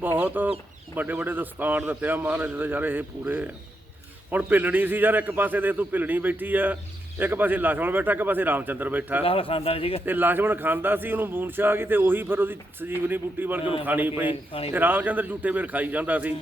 ਬਹੁਤ ਵੱਡੇ ਵੱਡੇ ਦਸਤਾਨ ਦਿੱਤੇ ਆ ਮਹਾਰਾਜ ਦੇ ਯਾਰ ਇਹ ਪੂਰੇ। ਹੁਣ ਭਿਲਣੀ ਸੀ ਯਾਰ ਇੱਕ ਪਾਸੇ ਦੇ ਤੂੰ ਭਿਲਣੀ ਬੈਠੀ ਆ ਇੱਕ ਪਾਸੇ ਲక్ష్మణ ਬੈਠਾ ਇੱਕ ਪਾਸੇ ਰਾਮਚੰਦਰ ਬੈਠਾ। ਨਾਲ ਖਾਂਦਾ ਸੀਗਾ। ਤੇ ਲక్ష్మణ ਖਾਂਦਾ ਸੀ ਉਹਨੂੰ ਬੂੰਸ਼ਾ ਆ ਤੇ ਉਹੀ ਫਿਰ ਉਹਦੀ ਸਜੀਵਨੀ ਬੂਟੀ ਬਣ ਕੇ ਖਾਣੀ ਪਈ। ਤੇ ਰਾਮਚੰਦਰ ਝੂਟੇ ਵੇਰ ਖਾਈ ਜਾਂਦਾ ਸੀ।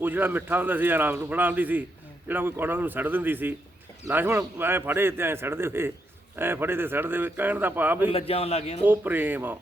ਉਹ ਜਿਹੜਾ ਮਿੱਠਾ ਹੁੰਦਾ ਸੀ ਆਰਾਮ ਨੂੰ ਫੜਾਉਂਦੀ ਸੀ। ਜਿਹੜਾ ਕੋਈ ਕੌੜਾ ਉਹਨੂੰ ਸੜ ਦਿੰਦੀ ਸੀ। ਲਾਸ਼ਮਣ ਐ ਫੜੇ ਤੇ ਐ ਸੜਦੇ ਹੋਏ ਐ ਫੜੇ ਤੇ ਸੜਦੇ ਹੋਏ ਕਹਿਣ ਦਾ ਭਾਵ ਵੀ ਲੱਜਾਉਣ ਲੱਗ ਗਿਆ ਉਹ ਪ੍ਰੇਮ ਆ।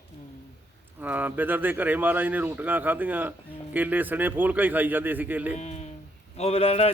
ਹਾਂ। ਬਿਦਰ ਦੇ ਘਰੇ ਮਹਾਰਾਜ ਨੇ ਰੋਟੀਆਂ ਖਾਧੀਆਂ। ਕੇਲੇ ਸਣੇ ਫੋਲ ਹੀ ਖਾਈ ਜਾਂਦੇ ਸੀ ਕੇਲੇ। ਉਹ ਵੇਲਾ ਜਿਹੜਾ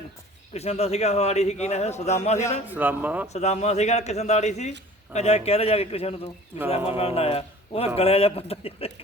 ਕਿਸ਼ਨ ਦਾ ਸੀਗਾ ਉਹ ਆੜੀ ਸੀ ਕੀ ਨਾ ਸਦਾਮਾ ਸੀ ਨਾ? ਸਲਾਮਾ ਸਦਾਮਾ ਸੀਗਾ ਕਿਸ਼ਨ ਦਾ ਆੜੀ ਸੀ। ਜਾ ਕੇ ਕਹਿ ਰਿਹਾ ਜਾ ਕੇ ਕਿਸ਼ਨ ਨੂੰ ਤੂੰ ਸਦਾਮਾ ਮਿਲਣ ਆਇਆ। ਉਹਦਾ ਗਲਿਆ ਜਾ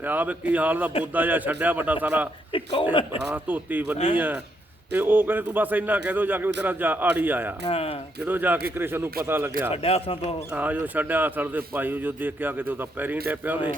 ਯਾਰ ਆ। ਵੇ ਕੀ ਹਾਲ ਦਾ ਬੋਦਾ ਜਿਹਾ ਛੱਡਿਆ ਵੱਡਾ ਸਾਰਾ। ਇਹ ਕੌਣ ਹੈ ਤੇ ਹਾਂ ਧੋਤੀ ਬੰਨੀ ਆ। ਤੇ ਉਹ ਕਹਿੰਦੇ ਤੂੰ ਬਸ ਇੰਨਾ ਕਹਿ ਦੋ ਜਾ ਕੇ ਵੀ ਤੇਰਾ ਜਾ- ਆੜੀ ਆਇਆ। ਹਾਂ। ਜਦੋਂ ਜਾ ਕੇ ਕ੍ਰਿਸ਼ਨ ਨੂੰ ਪਤਾ ਲੱਗਿਆ। ਛੱਡਿਆ ਹੱਥਾਂ ਤੋਂ ਉਹ। ਹਾਂ ਜੋ ਛੱਡਿਆ ਸੜ ਦੇ ਭਾਈ ਜੋ ਦੇਖਿਆ ਕਿਤੇ ਉਹਦਾ ਪੈਰੀਂ ਡੈਪਿਆ ਉਹਦੇ।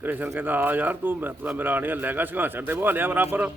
ਕ੍ਰਿਸ਼ਨ ਕਹਿੰਦਾ ਆ ਯਾਰ ਤੂੰ ਮੈਂ ਤਾਂ ਮੇਰਾ ਆਣੀਆਂ ਲੈ ਗਿਆ ਸਿੰਘਾਸਣ ਤੇ ਬਹਾ ਲਿਆ ਬਰਾਬਰ।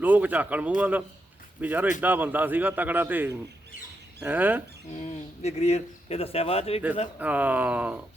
ਲੋਕ ਝਾਕਣ ਮੂੰਹ ਵੱਲ। ਵੀ ਯਾਰ ਐਡਾ ਬੰਦਾ ਸੀਗਾ ਤਕੜਾ ਤੇ ਹੈ? ਹੂੰ ਇਹ ਗਰੀਰ ਇਹ ਦੱਸਿਆ ਬਾਅਦ ਚ ਵੀ ਕਹਿੰਦਾ ਹਾਂ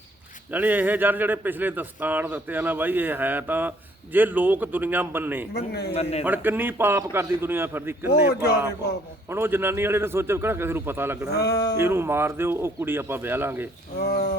ਜਾਣੀ ਇਹ ਯਾਰ ਜਿਹੜੇ ਪਿਛਲੇ ਦਸਤਾਨ ਦਿੱਤੇ ਆ ਨਾ ਬਾਈ ਇਹ ਹੈ ਤਾਂ ਜੇ ਲੋਕ ਦੁਨੀਆ ਮੰਨੇ ਮੰਨੇ। ਹੁਣ ਕਿੰਨੀ ਪਾਪ ਕਰਦੀ ਦੁਨੀਆ ਫਿਰਦੀ ਕਿੰਨੇ ਪਾਪ। ਹੁਣ ਉਹ ਜਨਾਨੀ ਵਾਲੇ ਨੇ ਸੋਚਿਆ ਕਿਹੜਾ ਕਿਸੇ ਨੂੰ ਪਤਾ ਲੱਗਣਾ। ਇਹਨੂੰ ਮਾਰ ਦਿਓ ਉਹ ਕੁੜੀ ਆਪਾਂ ਵਿਆਹ ਲਾਂਗੇ।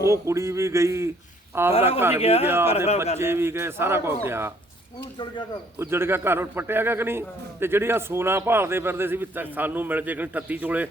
ਉਹ ਕੁੜੀ ਵੀ ਗਈ ਆਪਦਾ ਘਰ ਵੀ ਗਿਆ, ਬੱਚੇ ਵੀ ਗਏ ਸਾਰਾ ਕੁਝ ਗਿਆ। ਉਹ ਚੜ ਗਿਆ ਘਰ ਉੱਜੜ ਗਿਆ ਘਰ ਪੱਟਿਆ ਗਿਆ ਕਿ ਨਹੀਂ? ਤੇ ਜਿਹੜੀ ਆ ਸੋਨਾ ਭਾਲਦੇ ਫਿਰਦੇ ਸੀ ਵੀ ਤ- ਸਾਨੂੰ ਮਿਲ ਜੇ ਕਿ 38 ਚੋਲੇ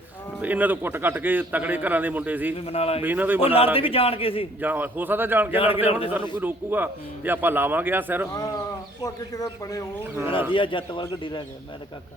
ਇਹਨਾਂ ਤੋਂ ਕੁੱਟ ਕੱਟ ਕੇ ਤਗੜੇ ਘਰਾਂ ਦੇ ਮੁੰਡੇ ਸੀ। ਵੀ ਇਹਨਾਂ ਤੋਂ ਹੀ ਉਹ ਬਣਾ ਲੜਦੇ ਵੀ ਜਾਣ ਕੇ ਸੀ। ਜਾਂ ਹੋ ਸਕਦਾ ਜਾਣ ਕੇ ਲੜਦੇ ਹੁਣ ਸਾਨੂੰ ਕੋਈ ਰੋਕੂਗਾ। ਤੇ ਆਪਾਂ ਲਾਵਾਂਗੇ ਆ ਸਿਰ। ਹਾਂ ਉਹ ਅੱਗੇ ਕਿਤੇ ਬਣੇ ਹੋਣ। ਮੇਰਾ ਦੀਆ ਜੱਟ ਵਰ ਗੱਡੀ ਰਹਿ ਗਿਆ ਮੈਂ ਤੇ ਕਾਕਾ।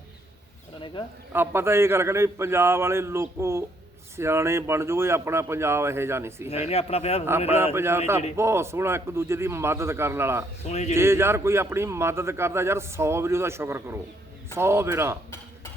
ਉਹਨਾਂ ਨੇ ਕਿਹਾ ਆਪਾਂ ਤਾਂ ਇਹ ਗੱਲ ਕਹਿੰਦੇ ਵੀ ਪੰਜਾਬ ਵਾਲੇ ਲੋਕੋ ਸਿਆਣੇ ਬਣ ਜਾਓ ਇਹ ਆਪਣਾ ਪੰਜਾਬ ਇਹੋ ਜਿਹਾ ਨਹੀਂ ਸੀ ਨਹੀਂ ਨਹੀਂ ਆਪਣਾ ਪਿਆ ਆਪਣਾ ਪੰਜਾਬ ਤਾਂ ਬਹੁਤ ਸੋਹਣਾ ਇੱਕ ਦੂਜੇ ਦੀ ਮਦਦ ਕਰਨ ਵਾਲਾ। ਜੇ ਯਾਰ ਕੋਈ ਆਪਣੀ ਮਦਦ ਕਰਦਾ ਯਾਰ 100 ਵਾਰੀ ਉਹਦਾ ਸ਼ੁਕਰ ਕਰੋ। 100 ਵੇਰਾ।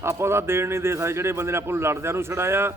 ਆਪਾਂ ਉਹਦਾ ਦੇਣ ਨਹੀਂ ਦੇ ਸਕਦੇ ਜਿਹੜੇ ਬੰਦੇ ਨੇ ਆਪਾਂ ਨੂੰ ਲੜਦਿਆਂ ਨੂੰ ਛੜਾਇਆ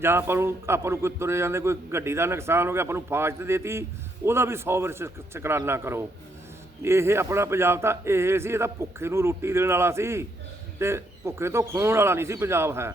ਜਾਂ ਆਪਾਂ ਨੂੰ ਆਪਾਂ ਨੂੰ ਕੋਈ ਤੁਰੇ ਜਾਂਦੇ ਕੋਈ ਗੱਡੀ ਦਾ ਨੁਕਸਾਨ ਹੋ ਗਿਆ ਆਪਾਂ ਨੂੰ ਫਾਸਟ ਦੇਤੀ ਉਹਦਾ ਵੀ 100 ਵਾਰ ਸ਼ੁਕ- ਸ਼ੁਕਰਾਨਾ ਕਰੋ। ਇਹ ਆਪਣਾ ਪੰਜਾਬ ਤਾਂ ਇਹ ਸੀ ਇਹ ਤਾਂ ਭੁੱਖੇ ਨੂੰ ਰੋਟੀ ਦੇਣ ਵਾਲਾ ਸੀ ਤੇ ਭੁੱਖੇ ਤੋਂ ਖੋਣ ਵਾਲਾ ਨਹੀਂ ਸੀ ਪੰਜਾਬ ਹੈ।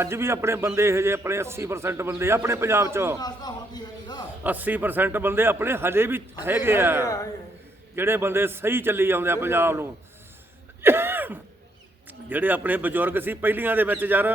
ਅੱਜ ਵੀ ਆਪਣੇ ਬੰਦੇ ਇਹ ਜੇ ਆਪਣੇ 80% ਬੰਦੇ ਆ, ਆਪਣੇ ਪੰਜਾਬ 'ਚ। 80% ਬੰਦੇ ਆਪਣੇ ਹਜੇ ਵੀ ਹੈਗੇ ਆ। ਜਿਹੜੇ ਬੰਦੇ ਸਹੀ ਚੱਲੀ ਜਾਂਦੇ ਆ ਪੰਜਾਬ ਨੂੰ। ਜਿਹੜੇ ਆਪਣੇ ਬਜ਼ੁਰਗ ਸੀ ਪਹਿਲੀਆਂ ਦੇ ਵਿੱਚ ਯਾਰ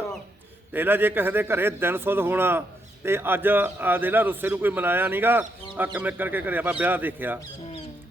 ਇਹਲਾ ਜੇ ਕਿਸੇ ਦੇ ਘਰੇ ਦਿਨ ਸੁੱਧ ਹੋਣਾ, ਤੇ ਅੱਜ ਆ ਦੇ ਰੁੱਸੇ ਨੂੰ ਕੋਈ ਮਨਾਇਆ ਨਹੀਂਗਾ ਆ ਕਿਵੇਂ ਕਰਕੇ ਘਰੇ ਆਪਾਂ ਵਿਆਹ ਦੇਖਿਆ।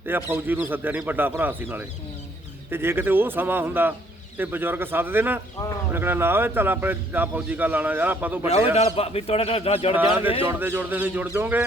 ਤੇ ਆ ਫੌਜੀ ਨੂੰ ਸੱਦਿਆ ਨਹੀਂ ਵੱਡਾ ਭਰਾ ਸੀ ਨਾਲੇ। ਤੇ ਜੇ ਕਿਤੇ ਉਹ ਸਮਾਂ ਹੁੰਦਾ ਤੇ ਬਜ਼ੁਰਗ ਸੱਦਦੇ ਨਾ ਉਹਨੇ ਕਹਿਣਾ ਨਾ ਓਏ ਚੱਲ ਆਪਣੇ ਜਾ ਫੌਜੀ ਕਾ ਲਾਣਾ ਯਾਰ ਆਪਾਂ ਤੋਂ ਵੱਡੇ ਆ। ਨਾਲ ਬ- ਵੀ ਤੁਹਾਡੇ ਨਾਲ ਜੁੜ ਹਾਂ, ਜਾਣਗੇ। ਜੁੜਦੇ ਜੁੜਦੇ ਤੇ ਜੁੜ ਜਾਓਗੇ।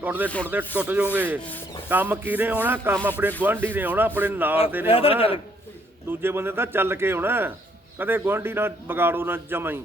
ਟੁੱਟਦੇ ਟੁੱਟਦੇ ਟੁੱਟ ਜਾਓਗੇ। ਕੰਮ ਕਿਹਨੇ ਆਉਣਾ? ਕੰਮ ਆਪਣੇ ਗੁਆਂਢੀ ਨੇ ਆਉਣਾ ਆਪਣੇ ਨਾਲ ਦੇ ਨੇ ਆਉਣਾ। ਦੂਜੇ ਬੰਦੇ ਤਾਂ ਚੱਲ ਕੇ ਆਉਣਾ। ਕਦੇ ਗੁਆਂਢੀ ਨਾਲ ਵਿਗਾੜੋ ਨਾ ਜਮਾਂ ਹੀ।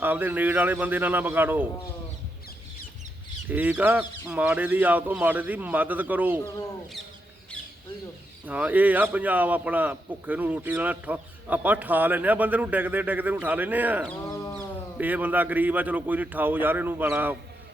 ਆਪਦੇ ਨੇੜ ਵਾਲੇ ਬੰਦੇ ਨਾਲ ਨਾ ਵਿਗਾੜੋ। ਠੀਕ ਆ ਮਾੜੇ ਦੀ ਆਪ ਤੋਂ ਮਾੜੇ ਦੀ ਮਦਦ ਕਰੋ। ਹਾਂ ਇਹ ਆ ਪੰਜਾਬ ਆਪਣਾ। ਭੁੱਖੇ ਨੂੰ ਰੋਟੀ ਦੇਣਾ ਠਾ- ਆਪਾਂ ਠਾ ਲੈਨੇ ਆ ਬੰਦੇ ਨੂੰ ਡਿੱਗਦੇ ਡਿੱਗਦੇ ਨੂੰ ਠਾ ਲੈਨੇ ਆ ਇਹ ਬੰਦਾ ਗਰੀਬ ਆ ਚਲੋ ਕੋਈ ਨਹੀਂ ਠਾਓ ਯਾਰ ਇਹਨੂੰ ਬਣਾ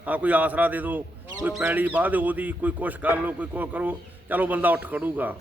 ਹਾਂ ਕੋਈ ਆਸਰਾ ਦੇ ਦਿਓ ਕੋਈ ਪੈਲੀ ਬਾਹ ਦਿਓ ਉਹਦੀ ਕੋਈ ਕੁਛ ਕਰ ਲਓ ਕੋਈ ਕੁਛ ਕਰੋ ਚਲੋ ਬੰਦਾ ਉੱਠ ਖੜੂਗਾ।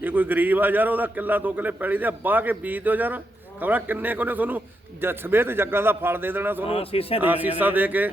ਜੇ ਕੋਈ ਗਰੀਬ ਆ ਯਾਰ ਉਹਦਾ ਕਿੱਲਾ ਦੋ ਕਿੱਲੇ ਪੈਲੀ ਦੇ ਬਾਹ ਕੇ ਬੀਜ ਦਿਓ ਯਾਰ। ਖਬਰਾਂ ਕਿੰਨੇ ਕੋਨੇ ਤੁਹਾਨੂੰ ਜਸਬੇ ਤੇ ਜੱਗਾਂ ਦਾ ਫਲ ਦੇ ਦੇਣਾ ਤੁਹਾਨੂੰ ਸੀਸੇ ਦੇ ਹਾਂ, ਸੀਸਾ ਦੇ ਕੇ।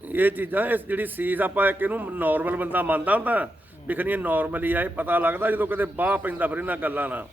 ਇਹ ਚੀਜ਼ਾਂ ਇਸ ਜਿਹੜੀ ਸੀਸ ਆਪਾਂ ਇੱਕ ਇਹਨੂੰ ਨਾਰਮਲ ਬੰਦਾ ਮੰਨਦਾ ਹੁੰਦਾ ਦਿਖਣੀ ਨਾਰਮਲ ਆ ਇਹ ਪਤਾ ਲੱਗਦਾ ਜਦੋਂ ਕਿਤੇ ਬਾਹ ਪੈਂਦਾ ਫਿਰ ਇਹਨਾਂ ਗੱਲਾਂ ਨਾਲ।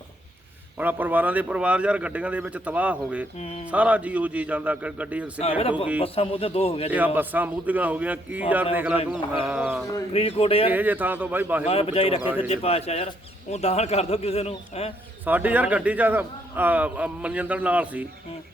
ਹੁਣ ਆਹ ਪਰਿਵਾਰਾਂ ਦੇ ਪਰਿਵਾਰ ਯਾਰ ਗੱਡੀਆਂ ਦੇ ਵਿੱਚ ਤਬਾਹ ਹੋ ਗਏ। ਸਾਰਾ ਜੀਓ ਜੀ ਜਾਂਦਾ ਗ- ਗੱਡੀ ਐਕਸੀਡੈਂਟ ਹੋ ਗਈ। ਬੱਸਾਂ ਮੂਹਰੇ ਦੋ ਹੋ ਗਿਆ ਇਹ ਆ ਬੱਸਾਂ ਮੁੱਦੀਆਂ ਹੋ ਗਈਆਂ ਕੀ ਯਾਰ ਦੇਖ ਲੈ ਤੂੰ। ਹਾਂ। ਫਰੀਦਕੋਟ ਯਾਰ। ਇਹ ਜੇ ਥਾਂ ਤੋਂ ਬਾਈ ਮਾਰੇ ਬਾਹਰ ਬਜਾਈ ਰੱਖੇ ਸੱਚੇ ਪਾਤਸ਼ਾਹ ਯਾਰ। ਉਹ ਦਾਨ ਕਰ ਦੋ ਕਿਸੇ ਨੂੰ ਹੈ। ਸਾਡੀ ਯਾਰ ਗੱਡੀ ਚ ਆ- ਆ- ਆ ਮਨਜਿੰਦਰ ਨਾਲ ਸੀ।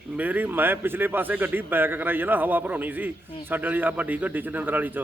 ਮੇਰੀ ਮੈਂ ਪਿਛਲੇ ਪਾਸੇ ਗੱਡੀ ਬੈਕ ਕਰਾਈ ਹੈ ਨਾ ਹਵਾ ਭਰਾਉਣੀ ਸੀ। ਸਾਡੇ ਵਾਲੀ ਆ ਵੱਡੀ ਗੱਡੀ ਚ ਨਿੰਦਰ ਵਾਲੀ ਚ।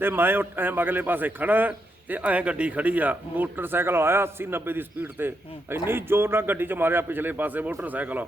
ਤੇ ਮੈਂ ਐ ਮਗਲੇ ਪਾਸੇ ਖੜਾ ਤੇ ਐ ਗੱਡੀ ਖੜੀ ਆ ਮੋਟਰਸਾਈਕਲ ਆਇਆ 80 90 ਦੀ ਸਪੀਡ ਤੇ। ਇੰਨੀ ਜ਼ੋਰ ਨਾਲ ਗੱਡੀ ਚ ਮਾਰਿਆ ਪਿਛਲੇ ਪਾਸੇ ਮੋਟਰਸਾਈਕਲ।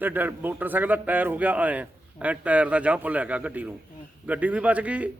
ਤੇ ਡ- ਮੋਟਰਸਾਈਕਲ ਦਾ ਟਾਇਰ ਹੋ ਗਿਆ ਐ। ਐ ਟਾਇਰ ਦਾ ਜੰਪ ਲੈ ਗਿਆ ਗੱਡੀ ਨੂੰ। ਗੱਡੀ ਵੀ ਬਚ ਗਈ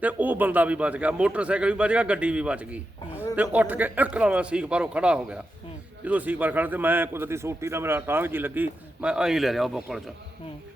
ਤੇ ਉਹ ਬੰਦਾ ਵੀ ਬਚ ਗਿਆ ਮੋਟਰਸਾਈਕਲ ਵੀ ਬਚ ਗਿਆ ਗੱਡੀ ਵੀ ਬਚ ਗਈ। ਤੇ ਉੱਠ ਕੇ ਇੱਕਦਮ ਸੀਖ ਬਾਰੋਂ ਖੜਾ ਹੋ ਗਿਆ। ਜਦੋਂ ਸੀਖ ਬਾਰ ਖੜਾ ਤੇ ਮੈਂ ਕੁਦਰਤੀ ਸੋਟੀ ਨਾਲ ਮੇਰਾ ਟਾਂਗ ਜੀ ਲੱਗੀ ਮੈਂ ਐਂ ਲੈ ਲਿਆ ਉਹ ਬੋਕਲ ਚ।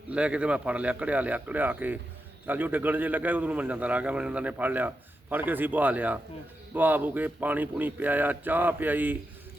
ਲੈ ਕੇ ਤੇ ਮੈਂ ਫੜ ਲਿਆ ਕੜਿਆ ਲਿਆ ਕੜਿਆ ਕੇ ਚੱਲ ਜੋ ਡਿੱਗਣ ਜੇ ਲੱਗਾ ਉਦੋਂ ਮਨ ਜਾਂਦਾ ਆ ਗਿਆ ਮਨ ਨੇ ਫੜ ਲਿਆ। ਫੜ ਕੇ ਅਸੀਂ ਬਹਾ ਲਿਆ। ਬਹਾ ਬੂ ਕੇ ਪਾਣੀ ਪੂਣੀ ਪਿਆਇਆ ਚਾਹ ਪਿਆਈ।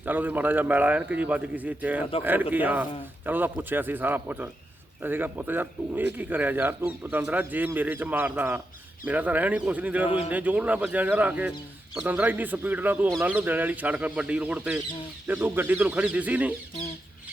ਚਲ ਉਹਦੇ ਮਾੜਾ ਜਿਹਾ ਮੈਲਾ ਐਨਕ ਜੀ ਵੱਜ ਗਈ ਸੀ ਇੱਥੇ। ਐਨਕ ਕੀ ਹਾਂ ਚਲ ਉਹਦਾ ਪੁੱਛਿਆ ਸੀ ਸਾਰਾ ਪੁੱਛ ਅਸੀਂ ਕਿਹਾ ਪੁੱਤ ਯਾਰ ਤੂੰ ਇਹ ਕੀ ਕਰਿਆ ਯਾਰ? ਤੂੰ ਪਤੰਦਰਾ ਜੇ ਮੇਰੇ ਚ ਮਾਰਦਾ ਮੇਰਾ ਤਾਂ ਰਹਿਣ ਹੀ ਕੁਛ ਨਹੀਂ ਦੇਣਾ ਤੂੰ ਇੰਨੇ ਜ਼ੋਰ ਨਾਲ ਵੱਜਿਆ ਯਾਰ ਆ ਕੇ। ਪਤੰਦਰਾ ਇੰਨੀ ਸਪੀਡ ਨਾਲ ਤੂੰ ਆਉਣਾ ਲੁਧਿਆਣੇ ਵਾਲੀ ਸੜਕ ਵੱਡੀ ਰੋਡ ਤੇ। ਤੇ ਤੂੰ ਗੱਡੀ ਤੈਨੂੰ ਖੜੀ ਦਿਸੀ ਨਹੀਂ?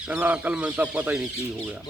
ਕਹਿੰਦਾ ਅੰਕਲ ਮੈਨੂੰ ਤਾਂ ਪਤਾ ਹੀ ਨਹੀਂ ਕੀ ਹੋ ਗਿਆ।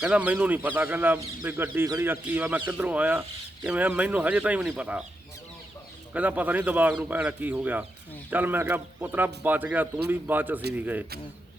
ਕਹਿੰਦਾ ਮੈਨੂੰ ਨਹੀਂ ਪਤਾ। ਕਹਿੰਦਾ ਵੀ ਗੱਡੀ ਖੜੀ ਆ ਕੀ ਆ ਮੈਂ ਕਿੱਧਰੋਂ ਆਇਆ? ਕਿਵੇਂ ਮੈਨੂੰ ਹਜੇ ਤਾਈਂ ਵੀ ਨਹੀਂ ਪਤਾ। ਕਹਿੰਦਾ ਪਤਾ ਨਹੀਂ ਦਿਮਾਗ ਨੂੰ ਭੈਣਾ ਕੀ ਹੋ ਗਿਆ। ਚੱਲ ਮੈਂ ਕਿਹਾ ਪੁੱਤਰਾ ਬਚ ਗਿਆ ਤੂੰ ਵੀ ਬਾਅਦ ਚ ਅਸੀਂ ਵੀ ਗਏ।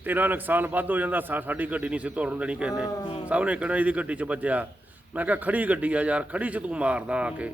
ਤੇਰਾ ਨੁਕਸਾਨ ਵੱਧ ਹੋ ਜਾਂਦਾ ਸਾ- ਸਾਡੀ ਗੱਡੀ ਨਹੀਂ ਸੀ ਤੁਰਨ ਦੇਣੀ ਕਿਸੇ ਨੇ। ਸਭ ਨੇ ਕਹਿਣਾ ਇਹਦੀ ਗੱਡੀ 'ਚ ਵੱਜਿਆ। ਮੈਂ ਕਿਹਾ ਖੜੀ ਗੱਡੀ ਆ ਯਾਰ ਖੜੀ 'ਚ ਤੂੰ ਮਾਰਦਾ ਆ ਕੇ।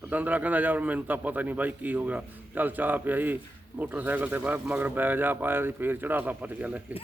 ਪਤੰਦਰਾ ਕਹਿੰਦਾ ਯਾਰ ਮੈਨੂੰ ਤਾਂ ਪਤਾ ਨਹੀਂ ਬਾਈ ਕੀ ਹੋ ਗਿਆ। ਚੱਲ ਚਾਹ ਪਿਆਈ ਮੋਟਰਸਾਈਕਲ ਤੇ ਬਾ- ਮਗਰ ਬੈਗ ਜਾ ਪਾਇਆ ਸੀ ਫੇਰ ਚੜਾਤਾ ਫਟ ਗਿਆ ਲੈ ਕੇ।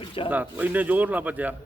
ਅੱਛਾ। ਦੱਸ ਇੰਨੇ ਜ਼ੋਰ ਨਾਲ ਵੱਜਿਆ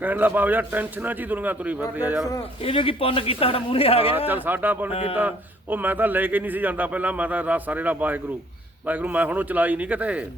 ਕਹਿਣ ਦਾ ਭਾਵ ਯਾਰ ਟੈਨਸ਼ਨਾਂ 'ਚ ਹੀ ਦੁਨੀਆ ਤੁਰੀ ਫਿਰਦੀ ਆ ਯਾਰ। ਇਹ ਜੋ ਕੀ ਪੁੰਨ ਕੀਤਾ ਸਾਡਾ ਮੂਹਰੇ ਆ ਗਿਆ। ਹਾਂ ਚੱਲ ਸਾਡਾ ਪੁੰਨ ਕੀਤਾ। ਉਹ ਮੈਂ ਤਾਂ ਲੈ ਕੇ ਨਹੀਂ ਸੀ ਜਾਂਦਾ ਪਹਿਲਾਂ ਮੈਂ ਤਾਂ ਰਾ- ਸਾਰੇ ਦਾ ਵਾਹਿਗੁਰੂ। ਵਾਹਿਗੁਰੂ ਮੈਂ ਹੁਣ ਉਹ ਚਲਾਈ ਨਹੀਂ ਕਿਤੇ।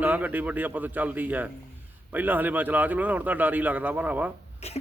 ਨਾ ਗੱਡੀ ਵੱਡੀ ਆਪਾਂ ਤੋਂ ਚੱਲਦੀ ਐ ਪਹਿਲਾਂ ਹਲੇ ਮੈਂ ਚਲਾ ਚਲੋ ਹੁਣ ਤਾਂ ਡਰ ਹੀ ਲੱਗਦਾ ਭਰਾਵਾ।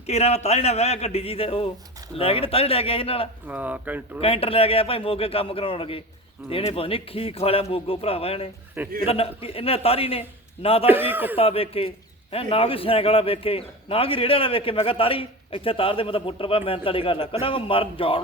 ਕੇਰਾ ਨਾ ਬਹਿ ਗਿਆ ਗੱਡੀ ਜੀ ਤੇ ਉਹ ਲੈ ਕੇ ਤੇ ਤਾਰੀ ਲੈ ਗਿਆ ਸੀ ਨਾਲ। ਹਾਂ ਕੈਂਟਰ। ਕੈਂਟਰ ਲੈ ਗਿਆ ਭਾਈ ਮੋਗੇ ਕੰਮ ਕਰਾਉਣ ਲੱਗੇ। ਤੇ ਇਹਨੇ ਪਤਾ ਨਹੀਂ ਕੀ ਖਾ ਲਿਆ ਮੋਗੋ ਭਰਾਵਾ ਇਹਨੇ। ਇਹਦਾ ਕਿ ਇਹਨੇ ਤਾਰੀ ਨੇ ਨਾ ਤਾਂ ਕੋਈ ਕੁੱਤਾ ਵੇਖੇ ਹੈ ਨਾ ਕੋਈ ਸਾਈਕਲ ਵਾਲਾ ਵੇਖੇ ਨਾ ਕੋਈ ਰੇੜੇ ਵਾਲਾ ਵੇਖੇ। ਮੈਂ ਕਿਹਾ ਤਾਰੀ ਇੱਥੇ ਤਾਰ ਦੇ ਮੈਂ ਤਾਂ ਬੁੱਟਰ ਪਾ ਮੈਂ ਤੜੀ ਗੱਲ ਆ। ਕਹਿੰਦਾ ਮੈਂ ਮਰ ਜਾੜ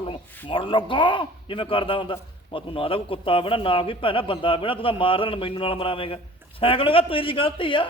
ਮਰ ਲੱਗਾ? ਜਿਵੇਂ ਕਰਦਾ ਹੁੰਦਾ। ਮੈਂ ਤੂੰ ਨਾ ਤਾਂ ਕੋਈ ਕੁੱਤਾ ਬਣਾ ਨਾ ਕੋਈ ਭੈਣਾ ਬੰਦਾ ਬਣਾ ਤੂੰ ਤਾਂ ਮਾਰ ਦੇਣ ਮੈਨੂੰ ਨਾਲ ਮਰਾਵੇਂਗਾ। ਸਾਈਕਲ ਦਾ ਤੇਰੀ ਗਲਤੀ ਆ।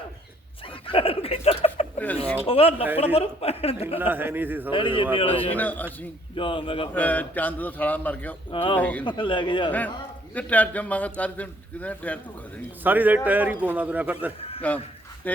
ਉਹ ਕਹਿੰਦਾ ਲੱਪੜ ਮਰੂ ਦੇ। ਇੰਨਾ ਹੈ ਨਹੀਂ ਸੀ ਸੌਰੇ ਵਾਲਾ ਨਾ ਅਸੀਂ ਜਾ ਮੈਂ ਅਹ, ਚੰਦ ਦਾ ਸਾਲਾ ਮਰ ਗਿਆ ਉੱਥੇ ਲੈ ਗਏ। ਲੈ ਕੇ ਜਾ। ਹੈਂ। ਤੇ ਟਾਇਰ ਜਮਾਗਾ ਤਾਰੀ ਤੇ ਕਿਤੇ ਟਾਇਰ ਤੋਂ ਖਾ ਦੇਣੀ। ਸਾਰੀ ਦੇ ਟਾਇਰ ਹੀ ਪਾਉਂਦਾ ਤੁਰਿਆ ਫਿਰਦਾ। ਹਾਂ, ਤੇ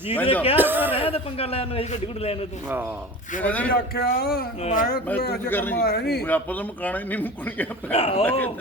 ਜੀ ਨੇ ਕਿਹਾ ਕਰ ਰਿਹਾ ਤੇ ਪੰਗਾ ਲੈਣ ਨੂੰ ਇਹ ਗੱਡੀ ਗੁੱਡੀ ਲੈਣ ਨੂੰ ਤੂੰ। ਹਾਂ। ਅਸੀਂ ਆਖਿਆ ਮੈਂ ਮੈਂ ਤੂੰ ਤੂੰ ਅੱਜ ਕੀ ਕੰਮ ਆਇਆ ਕਰਨੀ ਨਹੀਂ ਉਹ ਆਪਾਂ ਤਾਂ ਮਕਾਣਾ ਹੀ ਨਹੀਂ ਮੁੱਕਣ ਗਿਆ ਆਹੋ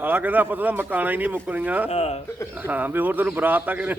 ਆਲਾ ਕਹਿੰਦਾ ਆਪਾਂ ਤਾਂ ਮਕਾਨਾ ਹੀ ਨਹੀਂ ਮੁੱਕਣੀਆਂ। ਹਾਂ। ਵੀ ਹੋਰ ਤੈਨੂੰ ਬਰਾਤ ਤਾਂ ਕਿਨੇ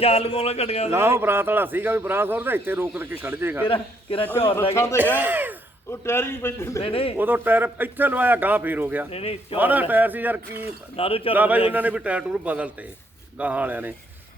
ਜਾਲ ਕੋਲ ਘੜੀਆਂ ਨਾ ਉਹ ਬਰਾਤ ਵਾਲਾ ਸੀਗਾ ਵੀ ਬਰਾਤ ਹੋਰ ਤਾਂ ਇੱਥੇ ਰੋਕ ਕੇ ਖੜ ਜਾਏਗਾ ਕਿਰਾ ਕਿਰਾ ਝੋਰ ਲੈ ਕੇ? ਉਹ ਟਾਇਰ ਹੀ ਪੈਂਦੇ ਨਹੀਂ ਨਹੀਂ। ਉਦੋਂ ਟਾਇਰ ਇੱਥੇ ਲਵਾਇਆ ਗਾਂ ਫੇਰ ਹੋ ਗਿਆ। ਨਹੀਂ ਨਹੀਂ ਝੋਰ ਮਾੜਾ ਟਾਇਰ ਸੀ ਯਾਰ ਕੀ ਨਾਰੂ ਝੋਰ ਨਾ ਬਾਈ ਉਹਨਾਂ ਨੇ ਵੀ ਟਾਇਰ ਟੂਰ ਬਦਲਤੇ ਗਾਹਾਂ ਵਾਲਿਆਂ ਨੇ।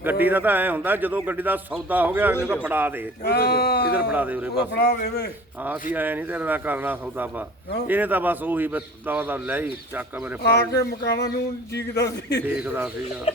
ਗੱਡੀ ਦਾ ਤਾਂ ਐ ਹੁੰਦਾ ਜਦੋਂ ਗੱਡੀ ਦਾ ਸੌਦਾ ਹੋ ਗਿਆ ਅਗਲੇ ਤਾਂ ਫੜਾ ਦੇ। ਇਧਰ ਫੜਾ ਦੇ ਉਰੇ ਬਸ। ਫੜਾ ਦੇਵੇ ਹਾਂ ਅਸੀਂ ਐ ਨਹੀਂ ਤੇਰੇ ਨਾਲ ਕਰਨਾ ਸੌਦਾ ਪਾ ਇਹਨੇ ਤਾਂ ਬਸ ਉਹੀ ਦਵਾ ਦਾ ਲੈ ਹੀ ਚੱਕ ਮੇਰੇ ਆ ਕੇ ਮਕਾਨਾਂ ਨੂੰ ਜੀਕਦਾ ਸੀ। ਦੇਖਦਾ ਸੀਗਾ।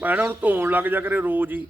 ਭੈਣਾ ਨੂੰ ਧੋਣ ਲੱਗ ਜਾ ਕਰੇ ਰੋਜ਼ ਹੀ।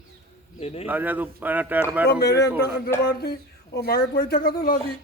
ਨਹੀਂ ਨਹੀਂ। ਲਾ ਜਾ ਤੂੰ ਭੈਣਾ ਟੈਟ ਬੈਠ ਉਹ ਮੇਰੇ ਅੰਦਰ ਅੰਦਰ ਵੜਦੀ। ਉਹ ਮੈਂ ਕਿਹਾ ਕੋਈ ਤਾਂ ਲਾਦੀ?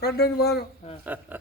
ਕੱਢਣ ਨੂੰ ਬਾਹਰ।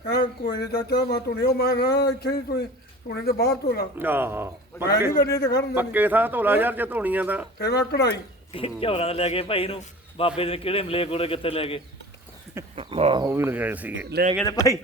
ਕਹ ਕੋਈ ਨਹੀਂ ਚਾਚਾ ਮੈਂ ਤੂੰ ਨਹੀਂ ਉਹ ਮੈਂ ਨਾ ਇੱਥੇ ਹੀ ਤੂੰ ਤੂੰ ਦੇ ਬਾਹਰ ਤੋਂ ਲਾ ਆਹ। ਮੈਂ ਨਹੀਂ ਗੱਡੀ ਤੇ ਖੜਨ ਦੇਣੀ। ਪੱਕੇ ਥਾਂ ਧੋਲਾ ਯਾਰ ਜੇ ਧੋਣੀਆਂ ਤਾਂ। ਫਿਰ ਮੈਂ ਕਢਾਈ। ਝੋਰਾਂ ਦਾ ਲੈ ਕੇ ਭਾਈ ਨੂੰ ਬਾਬੇ ਦੇ ਕਿਹੜੇ ਮਲੇ ਕੋਲੇ ਕਿੱਥੇ ਲੈ ਗਏ? ਆਹ ਉਹ ਵੀ ਲਗਾਏ ਸੀਗੇ। ਲੈ ਗਏ ਤੇ ਭਾਈ।